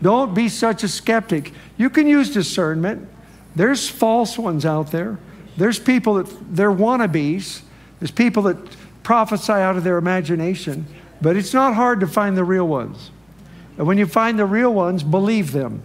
Don't be such a skeptic. You can use discernment. There's false ones out there. There's people that they're wannabes. There's people that prophesy out of their imagination, but it's not hard to find the real ones. And when you find the real ones, believe them.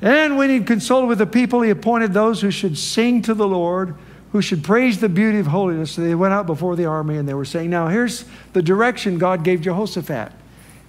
And when he'd consulted with the people, he appointed those who should sing to the Lord, who should praise the beauty of holiness. So they went out before the army and they were saying, Now here's the direction God gave Jehoshaphat.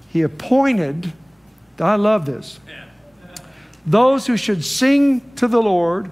He appointed, I love this, those who should sing to the Lord,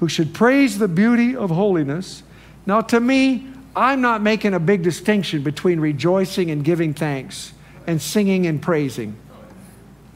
who should praise the beauty of holiness, now, to me, I'm not making a big distinction between rejoicing and giving thanks and singing and praising.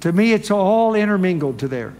To me, it's all intermingled to there.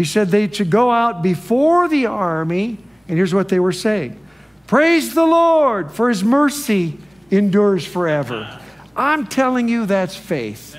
He said they should go out before the army, and here's what they were saying Praise the Lord, for his mercy endures forever. I'm telling you, that's faith.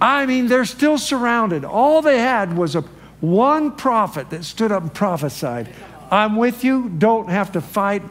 I mean, they're still surrounded. All they had was a one prophet that stood up and prophesied. I'm with you. Don't have to fight.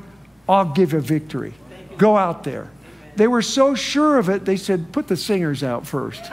I'll give you victory. Go out there. They were so sure of it, they said, put the singers out first.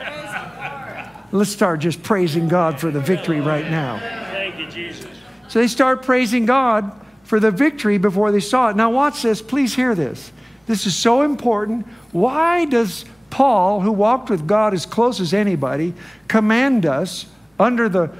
Let's start just praising God for the victory right now. Thank you, Jesus. So they start praising God for the victory before they saw it. Now, watch this. Please hear this. This is so important. Why does Paul, who walked with God as close as anybody, command us under the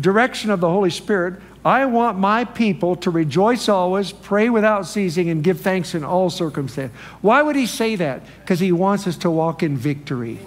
direction of the Holy Spirit I want my people to rejoice always, pray without ceasing, and give thanks in all circumstances. Why would he say that? Because he wants us to walk in victory.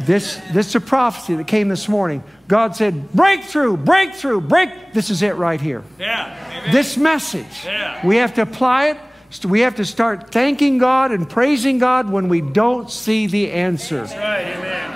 This, this is a prophecy that came this morning. God said, breakthrough, breakthrough, break. This is it right here. Yeah. This message. Yeah. We have to apply it. We have to start thanking God and praising God when we don't see the answer. Right.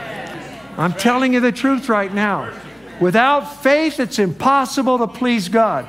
I'm telling you the truth right now. Without faith, it's impossible to please God.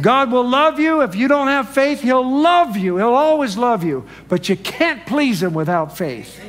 God will love you. If you don't have faith, He'll love you. He'll always love you. But you can't please Him without faith.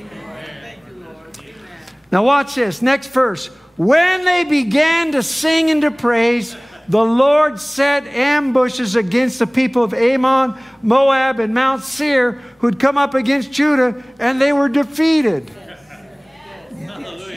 Now, watch this. Next verse. When they began to sing and to praise, the Lord set ambushes against the people of Ammon, Moab, and Mount Seir who'd come up against Judah, and they were defeated.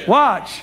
Watch.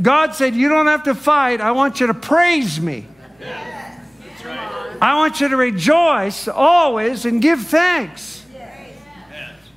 God said, You don't have to fight. I want you to praise me. I want you to rejoice always and give thanks.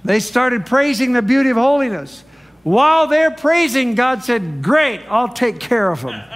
They started praising the beauty of holiness. While they're praising, God said, Great, I'll take care of them.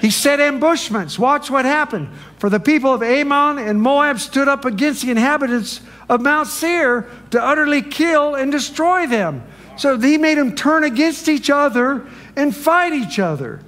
He set ambushments. Watch what happened. For the people of Ammon and Moab stood up against the inhabitants of Mount Seir to utterly kill and destroy them. So he made them turn against each other and fight each other.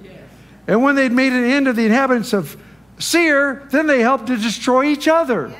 And when they'd made an end of the inhabitants of Seir, then they helped to destroy each other.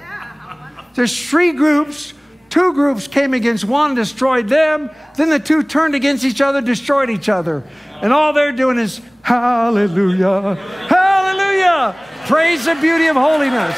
There's three groups. Two groups came against one, destroyed them. Then the two turned against each other, destroyed each other. And all they're doing is, Hallelujah, Hallelujah. Praise the beauty of holiness.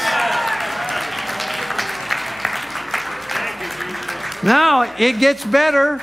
Now it gets better.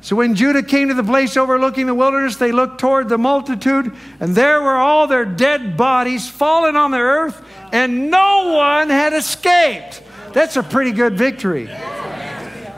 So when Judah came to the place overlooking the wilderness, they looked toward the multitude, and there were all their dead bodies fallen on the earth, and no one had escaped. That's a pretty good victory.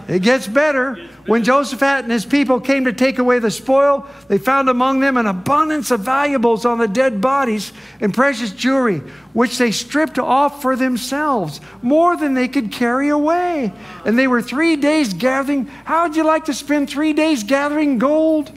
It gets better. When Jehoshaphat and his people came to take away the spoil, they found among them an abundance of valuables on the dead bodies and precious jewelry, which they stripped off for themselves, more than they could carry away. And they were three days gathering. How would you like to spend three days gathering gold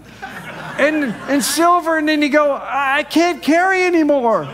and, and silver? And then you go, I can't carry anymore.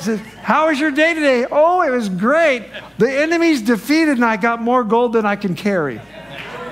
Says, How was your day today? Oh, it was great. The enemy's defeated, and I got more gold than I can carry.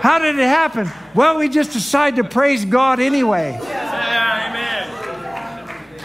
How did it happen? Well, we just decide to praise God anyway.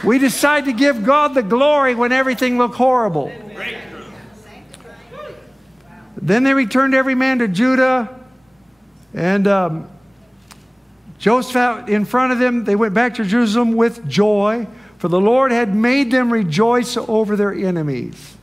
We decide to give God the glory when everything looked horrible. Then they returned every man to Judah, and um, Joseph in front of them. They went back to Jerusalem with joy, for the Lord had made them rejoice over their enemies.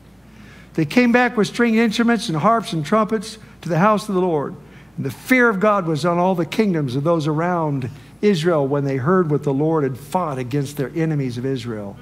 They came back with string instruments and harps and trumpets to the house of the Lord. The fear of God was on all the kingdoms of those around Israel when they heard what the Lord had fought against their enemies of Israel.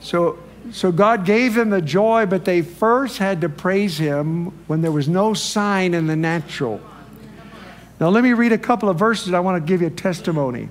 So, so God gave them the joy, but they first had to praise Him when there was no sign in the natural. Now, let me read a couple of verses. I want to give you a testimony.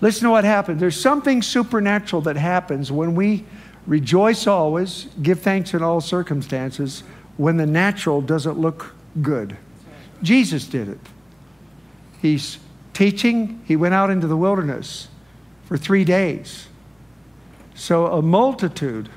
Listen to what happened. There's something supernatural that happens when we rejoice always, give thanks in all circumstances, when the natural doesn't look good. Jesus did it. He's teaching, he went out into the wilderness for three days. So a multitude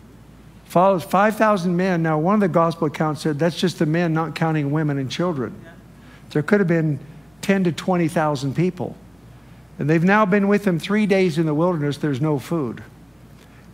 follows 5,000 men. Now, one of the gospel accounts said that's just the men, not counting women and children. There could have been 10 to 20,000 people. And they've now been with him three days in the wilderness. There's no food.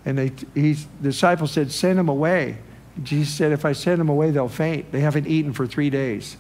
And they, he, the disciples said, Send them away. Jesus said, If I send them away, they'll faint. They haven't eaten for three days.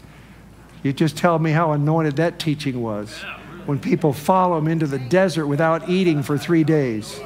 You just tell me how anointed that teaching was. When people follow him into the desert without eating for three days,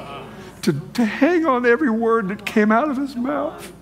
to, to hang on every word that came out of his mouth.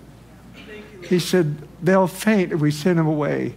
He said, They'll faint if we send them away.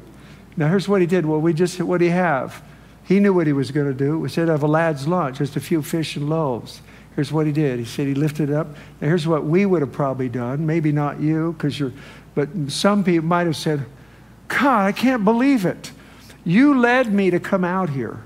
Now, here's what he did. Well, we just, what do you have? He knew what he was going to do. We said, have a lad's lunch, just a few fish and loaves. Here's what he did. He said he lifted up. Now here's what we would have probably done. Maybe not you, because you're, but some people might have said, God, I can't believe it. You led me to come out here.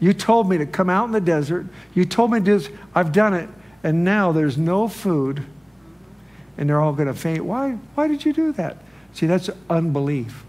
You told me to come out in the desert. You told me to do this. I've done it. And now there's no food and they're all going to faint. Why, why did you do that? See, that's unbelief.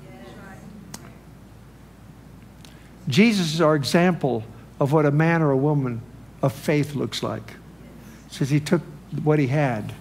Jesus is our example of what a man or a woman of faith looks like. It says he took what he had,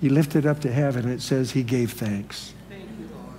he lifted up to heaven, and it says he gave thanks. Thank you, Lord.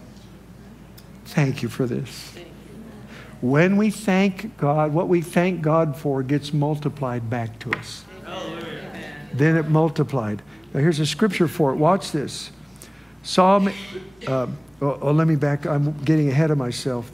Thank you for this. You. When we thank God, what we thank God for gets multiplied back to us. Then it multiplied. Now here's a scripture for it. Watch this. Psalm, uh, oh, oh, let me back. I'm getting ahead of myself.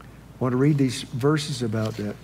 I want to read these verses about that.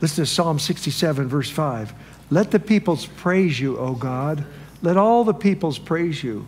Listen to Psalm 67, verse 5. Let the peoples praise you, O God. Let all the peoples praise you.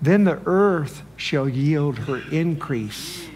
Then the earth shall yield her increase.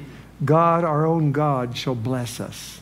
God, our own God, shall bless us.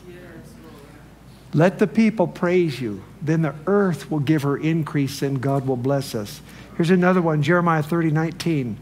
Let the people praise you. Then the earth will give her increase and God will bless us. Here's another one Jeremiah 30, 19.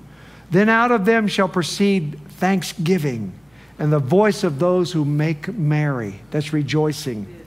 Then out of them shall proceed thanksgiving and the voice of those who make merry. That's rejoicing.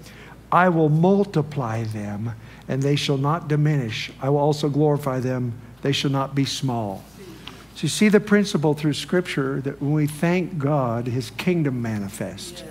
I will multiply them and they shall not diminish. I will also glorify them, they shall not be small. So you see the principle through Scripture that when we thank God, His kingdom manifests.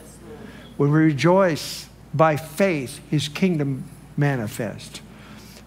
When we rejoice by faith, His kingdom manifests.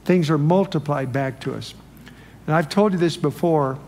Things are multiplied back to us. And I've told you this before.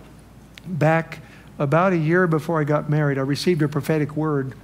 Back about a year before I got married, I received a prophetic word.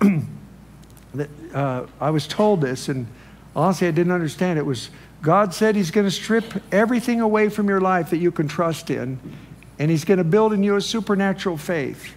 that uh, I was told this, and honestly, I didn't understand. It was God said He's going to strip everything away from your life that you can trust in, and He's going to build in you a supernatural faith.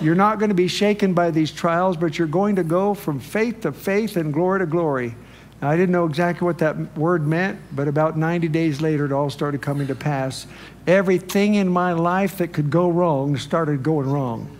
You're not going to be shaken by these trials, but you're going to go from faith to faith and glory to glory. Now, I didn't know exactly what that word meant, but about 90 days later, it all started coming to pass. Everything in my life that could go wrong started going wrong.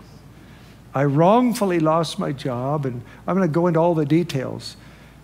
I wrongfully lost my job, and I'm going to go into all the details.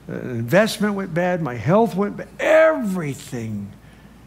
Uh, investment went bad, my health went bad, everything.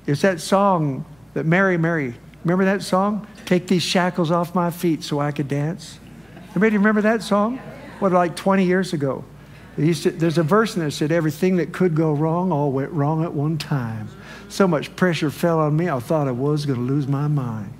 It's that song that Mary, Mary, remember that song? Take these shackles off my feet so I could dance. Anybody remember that song? What, like 20 years ago? To, there's a verse in there that said, Everything that could go wrong all went wrong at one time. So much pressure fell on me, I thought I was going to lose my mind.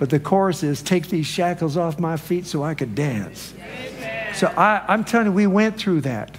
But the chorus is, Take these shackles off my feet so I could dance. Amen. So I, I'm telling you, we went through that.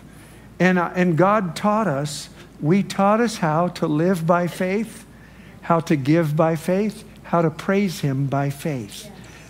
And, uh, and God taught us, we taught us how to live by faith, how to give by faith, how to praise Him by faith,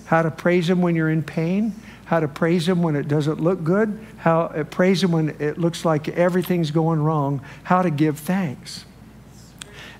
how to praise Him when you're in pain, how to praise Him when it doesn't look good, how to uh, praise Him when it looks like everything's going wrong, how to give thanks.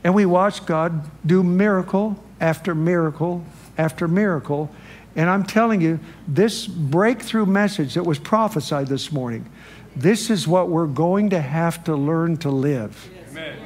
And we watched God do miracle after miracle after miracle. And I'm telling you, this breakthrough message that was prophesied this morning, this is what we're going to have to learn to live. Amen.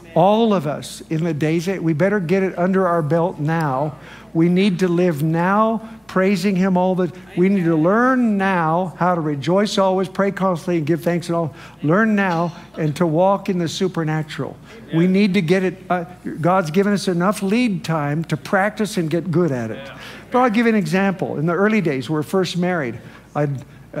All of us in the days that we better get it under our belt now. We need to live now, praising Him all the. We need to learn now how to rejoice always, pray constantly, and give thanks and all. Learn now and to walk in the supernatural. We need to get it. Uh, God's given us enough lead time to practice and get good at it. But I'll give you an example. In the early days, we were first married. I'd uh,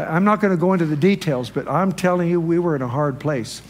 I'm not going to go into the details, but I'm telling you, we were in a hard place.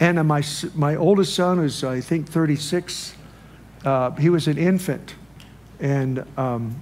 And uh, my, my oldest son, who's I think 36, uh, he was an infant. And, um,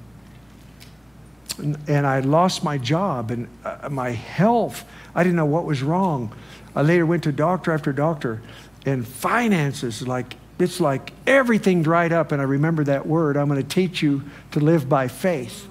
and I lost my job and uh, my health. I didn't know what was wrong. I later went to doctor after doctor. And finances, like, it's like everything dried up. And I remember that word I'm going to teach you to live by faith.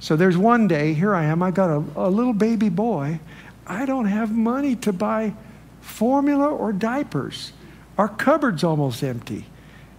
So there's one day, here I am, I got a, a little baby boy. I don't have money to buy formula or diapers. Our cupboard's almost empty.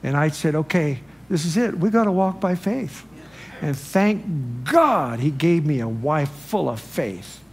And I said, okay, this is it. We got to walk by faith. And thank God he gave me a wife full of faith.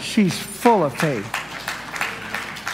She's full of faith.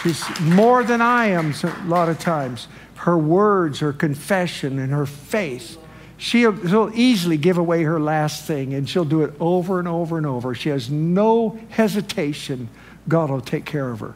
She's more than I am a lot of times. Her words, her confession, and her faith She'll, easily give away her last thing and she'll do it over and over and over. She has no hesitation. God will take care of her.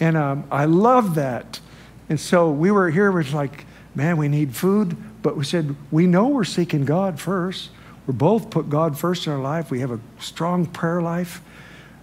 And um, I love that. And so we were here, it was like, man, we need food. But we said, we know we're seeking God first. We're both put God first in our life. We have a strong prayer life.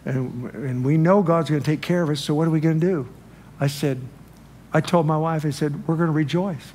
And, and we know God's going to take care of us. So what are we going to do? I said, I told my wife, I said, we're going to rejoice.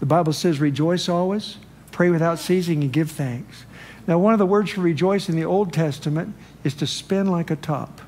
The Bible says, rejoice always, pray without ceasing, and give thanks. Now, one of the words for rejoice in the Old Testament is to spin like a top.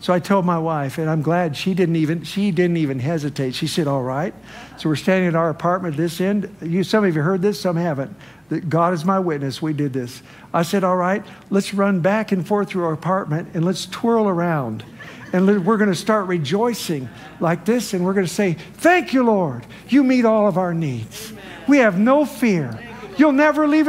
So I told my wife, and I'm glad she didn't even she didn't even hesitate. She said, "All right." So we're standing at our apartment this end. You, some of you heard this, some haven't. That God is my witness. We did this. I said, "All right, let's run back and forth through our apartment and let's twirl around." And we're going to start rejoicing like this, and we're going to say, Thank you, Lord. You meet all of our needs. We have no fear. You'll never leave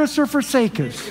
us or forsake us.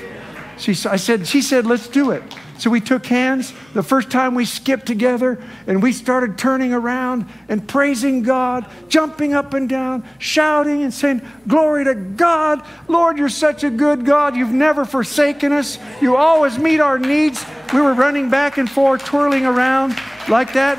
She, I said, she said, let's do it. So we took hands. The first time we skipped together and we started turning around and praising God, jumping up and down, shouting and saying, Glory to God. Lord, you're such a good God. You've never forsaken us. You always meet our needs. We were running back and forth, twirling around like that.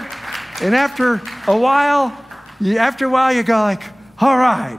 And after a while, after a while, you go like, all right,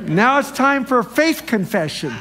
now it's time for a faith confession.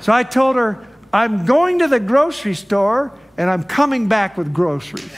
So I told her, I'm going to the grocery store and I'm coming back with groceries.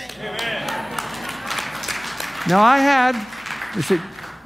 Now I had,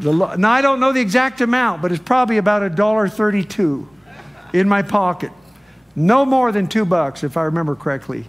the, now I don't know the exact amount, but it's probably about a dollar thirty-two in my pocket. No more than two bucks, if I remember correctly.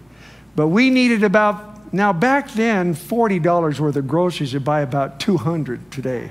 But we needed about now back then forty dollars worth of groceries to buy about two hundred today.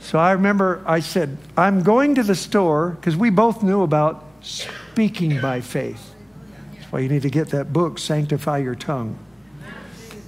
So I remember I said, I'm going to the store because we both knew about speaking by faith. That's why you need to get that book, Sanctify Your Tongue.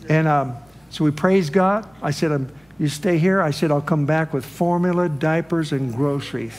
And um, so we praised God. I said, um, You stay here. I said, I'll come back with formula, diapers, and groceries.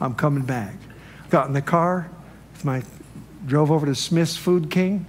I'm coming back. Got in the car, my, drove over to Smith's Food King,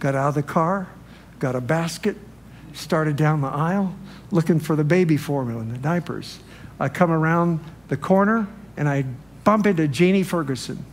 got out of the car, got a basket, started down the aisle looking for the baby formula and the diapers. I come around the corner and I bump into Jeannie Ferguson.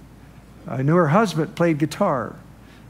I knew her husband played guitar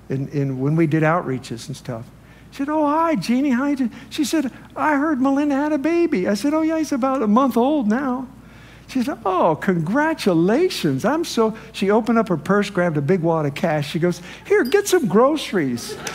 in, in, when we did outreaches and stuff. She said, Oh, hi, Jeannie. Hi. She said, I heard Melinda had a baby. I said, Oh, yeah, he's about a month old now. She said, Oh, congratulations. I'm so. She opened up her purse, grabbed a big wad of cash. She goes, Here, get some groceries.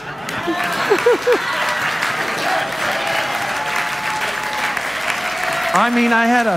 I mean, I had a,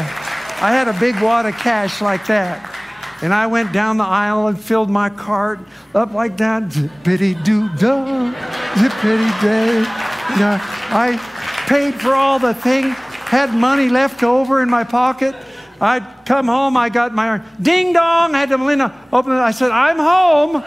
I had a big wad of cash like that. And I went down the aisle and filled my cart up like that. Zippity doo dah, zippity day. I paid for all the thing, had money left over in my pocket. I'd come home, I got my ding dong, I had to Melinda open it. I said, I'm home.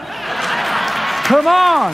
Come on.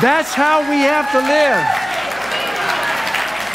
That's how we have to live.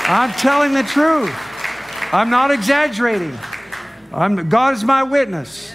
I'm telling the truth. I'm not exaggerating. I'm, God is my witness.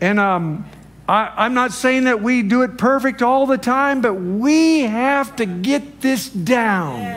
And um, I, am not saying that we do it perfect all the time, but we have to get this down.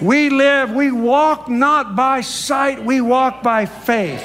We live, we walk not by sight, we walk by faith.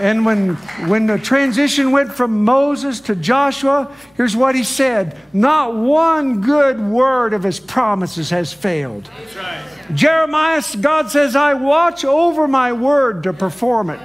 And when, when the transition went from Moses to Joshua, here's what he said Not one good word of his promises has failed. Right. Jeremiah, God says, I watch over my word to perform it.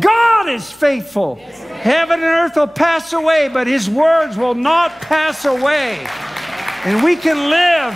God is faithful. Heaven and earth will pass away, but his words will not pass away. And we can live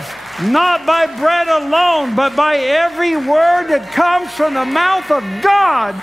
not by bread alone, but by every word that comes from the mouth of God.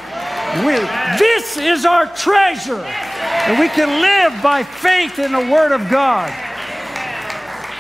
We, this is our treasure. And we can live by faith in the Word of God.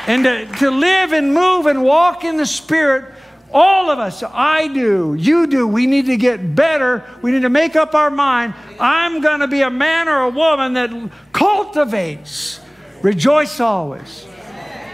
And to, to live and move and walk in the Spirit all of us, I do, you do, we need to get better. We need to make up our mind. I'm going to be a man or a woman that cultivates. Rejoice always.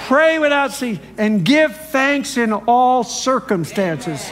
Pray without ceasing and give thanks in all circumstances.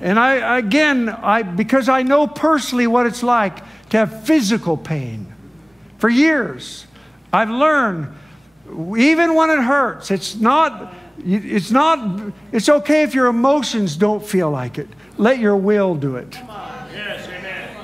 And I, again, I, because I know personally what it's like to have physical pain. For years, I've learned, even when it hurts, it's not it's not, it's okay if your emotions don't feel like it. Let your will do it. Yes, amen.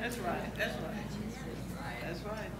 That's right. That's right. That's right.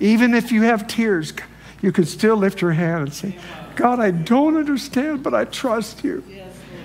Even if you have tears, you can still lift your hand and say, God, I don't understand, but I trust you.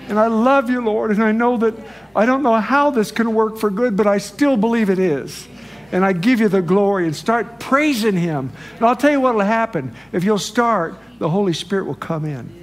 And I love you, Lord. And I know that I don't know how this can work for good, but I still believe it is and I give you the glory and start praising Him. And I'll tell you what will happen. If you'll start, the Holy Spirit will come in.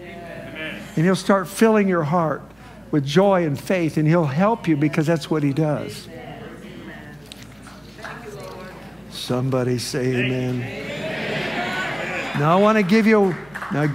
And He'll start filling your heart with joy and faith, and He'll help you because that's what He does. Somebody say amen. Now I want to give you, now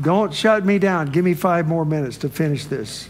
don't shut me down. Give me five more minutes to finish this.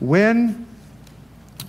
When,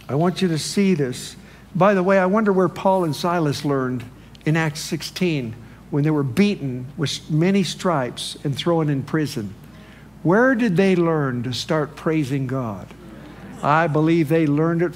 I want you to see this. By the way, I wonder where Paul and Silas learned in Acts 16 when they were beaten with many stripes and thrown in prison. Where did they learn to start praising God? I believe they learned it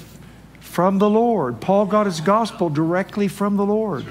from the Lord. Paul got his gospel directly from the Lord.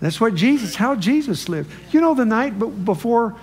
That's what Jesus, how Jesus lived. You know, the night before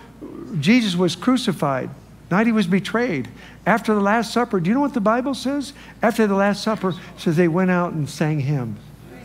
Jesus was crucified, night he was betrayed, after the Last Supper, do you know what the Bible says? After the Last Supper, says they went out and sang hymns.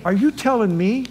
Are you telling me?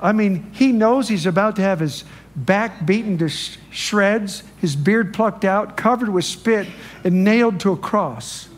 I mean, he knows he's about to have his back beaten to sh- shreds, his beard plucked out, covered with spit, and nailed to a cross.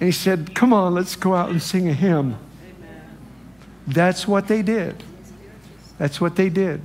And he said, Come on, let's go out and sing a hymn. That's what they did. That's what they did.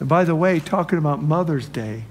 And by the way, talking about Mother's Day,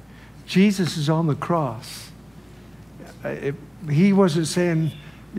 Jesus is on the cross. Uh, it, he wasn't saying,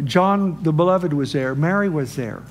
John the Beloved was there, Mary was there.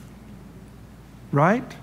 Right?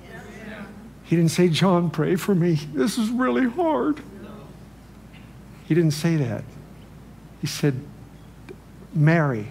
He didn't say, John, pray for me. This is really hard. He didn't say that. He said, Mary.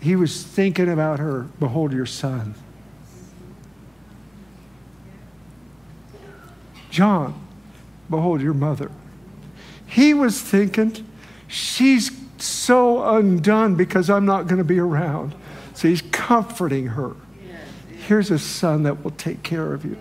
He was thinking about her. Behold your son. John, behold your mother. He was thinking, she's so undone because I'm not going to be around. So he's comforting her. Here's a son that will take care of you.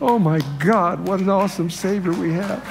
Oh my God, what an awesome Savior we have.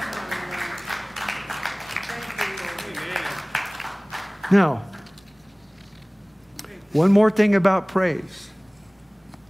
Now, one more thing about praise.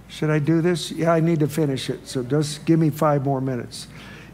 Should I do this? Yeah, I need to finish it. So just give me five more minutes.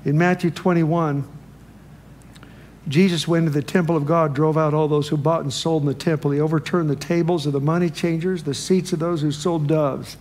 In Matthew 21, Jesus went to the temple of God, drove out all those who bought and sold in the temple. He overturned the tables of the money changers, the seats of those who sold doves.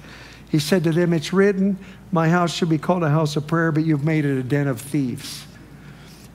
He said to them, It's written, My house should be called a house of prayer, but you've made it a den of thieves.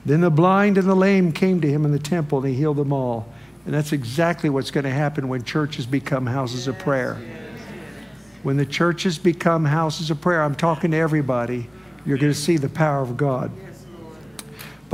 Then the blind and the lame came to him in the temple, and he healed them all. And that's exactly what's going to happen when churches become houses of prayer. When the churches become houses of prayer, I'm talking to everybody, you're going to see the power of God.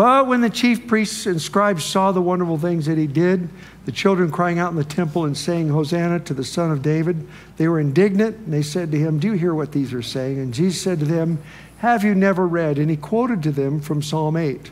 But when the chief priests and scribes saw the wonderful things that he did, the children crying out in the temple and saying, Hosanna to the Son of David, they were indignant and they said to him, Do you hear what these are saying? And Jesus said to them, Have you never read? And he quoted to them from Psalm 8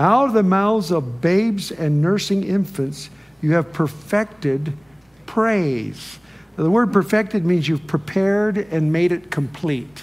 Out of the mouths of babes and nursing infants, you have perfected praise. Now, the word perfected means you've prepared and made it complete.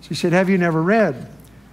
So he said, Have you never read?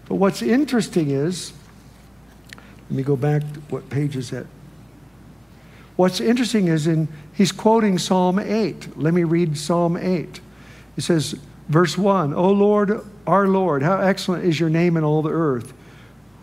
But what's interesting is, let me go back. What page is that? What's interesting is in he's quoting Psalm 8. Let me read Psalm 8. It says, verse 1, O Lord, our Lord, how excellent is your name in all the earth,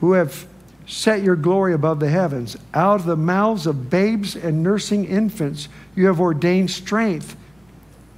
who have set your glory above the heavens. Out of the mouths of babes and nursing infants, you have ordained strength.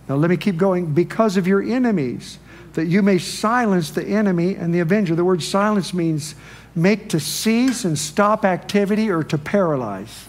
Now let me keep going. Because of your enemies, that you may silence the enemy and the avenger. The word silence means make to cease and stop activity or to paralyze.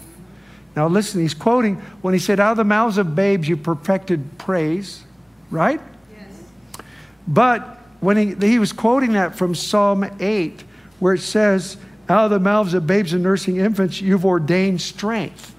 Now, listen, he's quoting when he said, Out of the mouths of babes you perfected praise, right? Yes. But when he, he was quoting that from Psalm 8, where it says, Out of the mouths of babes and nursing infants you've ordained strength.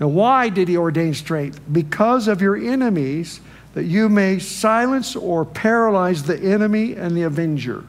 Now, why did he ordain strength? Because of your enemies, that you may silence or paralyze the enemy and the avenger.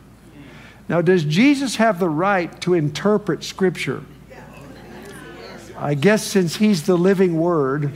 Now, does Jesus have the right to interpret Scripture? I guess since he's the living word.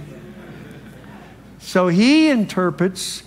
So he interprets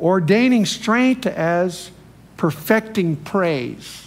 ordaining strength as perfecting praise.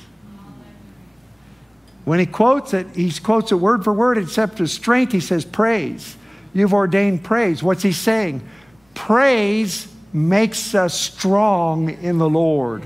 When he quotes it, he quotes it word for word, except as strength, he says praise. You've ordained praise. What's he saying? Praise makes us strong in the Lord.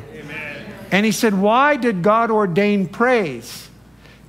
And he said, Why did God ordain praise?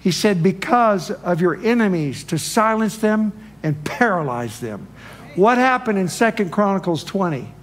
He said, Because of your enemies, to silence them and paralyze them. What happened in Second Chronicles 20?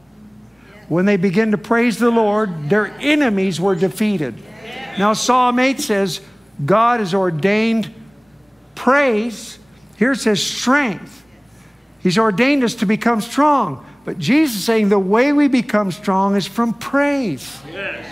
When they began to praise the Lord, their enemies were defeated. Now, Psalm 8 says, God has ordained praise. Here it says strength. He's ordained us to become strong. But Jesus is saying the way we become strong is from praise. Yes.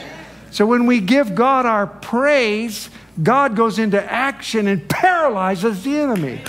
So when we give God our praise, God goes into action and paralyzes the enemy.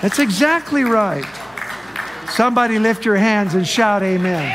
That's exactly right. Somebody lift your hands and shout amen.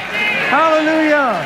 Hallelujah.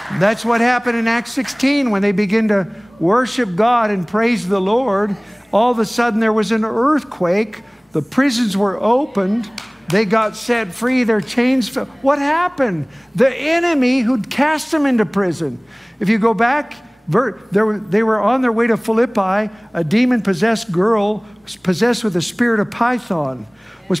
That's what happened in Acts 16 when they begin to worship God and praise the Lord. All of a sudden, there was an earthquake. The prisons were opened. They got set free. Their chains fell. What happened? The enemy who'd cast them into prison. If you go back, they were on their way to Philippi. A demon possessed girl, possessed with the spirit of Python, was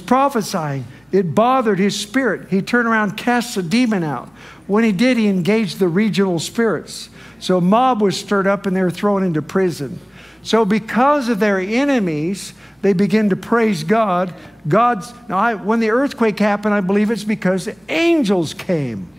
prophesying. It bothered his spirit. He turned around, cast the demon out. When he did, he engaged the regional spirits. So a mob was stirred up and they were thrown into prison. So because of their enemies, they begin to praise God. God's now I, when the earthquake happened, I believe it's because angels came.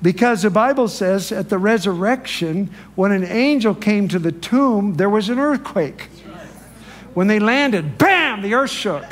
Because the Bible says at the resurrection, when an angel came to the tomb, there was an earthquake. When they landed, bam, the earth shook.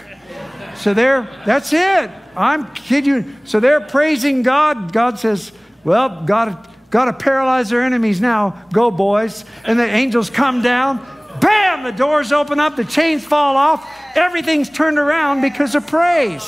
So there, that's it. I'm kidding you. So they're praising God. God says, Well, God, got to paralyze their enemies now. Go, boys. And the angels come down. Bam! The doors open up, the chains fall off, everything's turned around because of praise.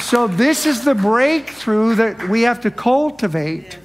So, this is the breakthrough that we have to cultivate.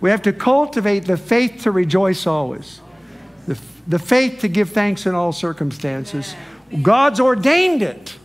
We have to cultivate the faith to rejoice always, the, the faith to give thanks in all circumstances. God's ordained it.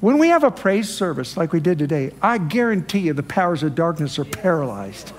When we have a praise service like we did today, I guarantee you the powers of darkness are paralyzed.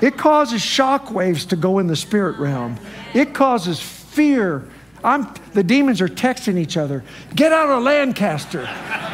It causes shock waves to go in the spirit realm. It causes fear. I'm, the demons are texting each other. Get out of Lancaster.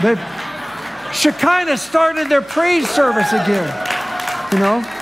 The Shekinah started their praise service again. You know?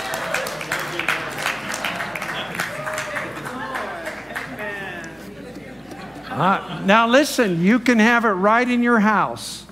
Uh, now listen, you can have it right in your house.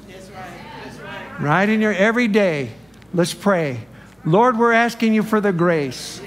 Right in your every day. Let's pray. Lord, we're asking you for the grace.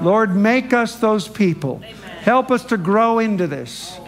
Lord, make us those people. Help us to grow into this.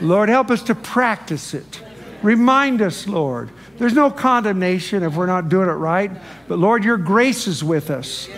Lord, help us to practice it. Remind us, Lord. There's no condemnation if we're not doing it right, but Lord, your grace is with us.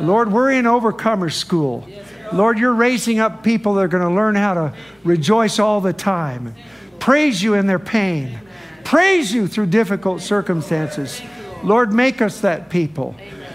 Lord, we're in overcomer school. Lord, you're raising up people that are going to learn how to rejoice all the time, praise you in their pain, praise you through difficult circumstances. Lord, make us that people.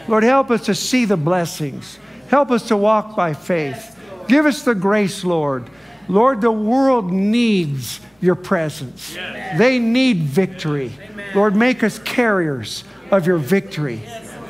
Lord, help us to see the blessings. Help us to walk by faith. Give us the grace, Lord. Lord, the world needs your presence. They need victory. Lord, make us carriers of your victory.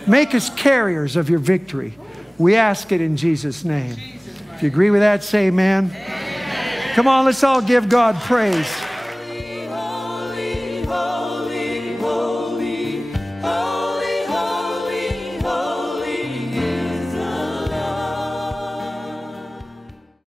Make us carriers of your victory. We ask it in Jesus' name. If you agree with that, say amen. Come on, let's all give God praise.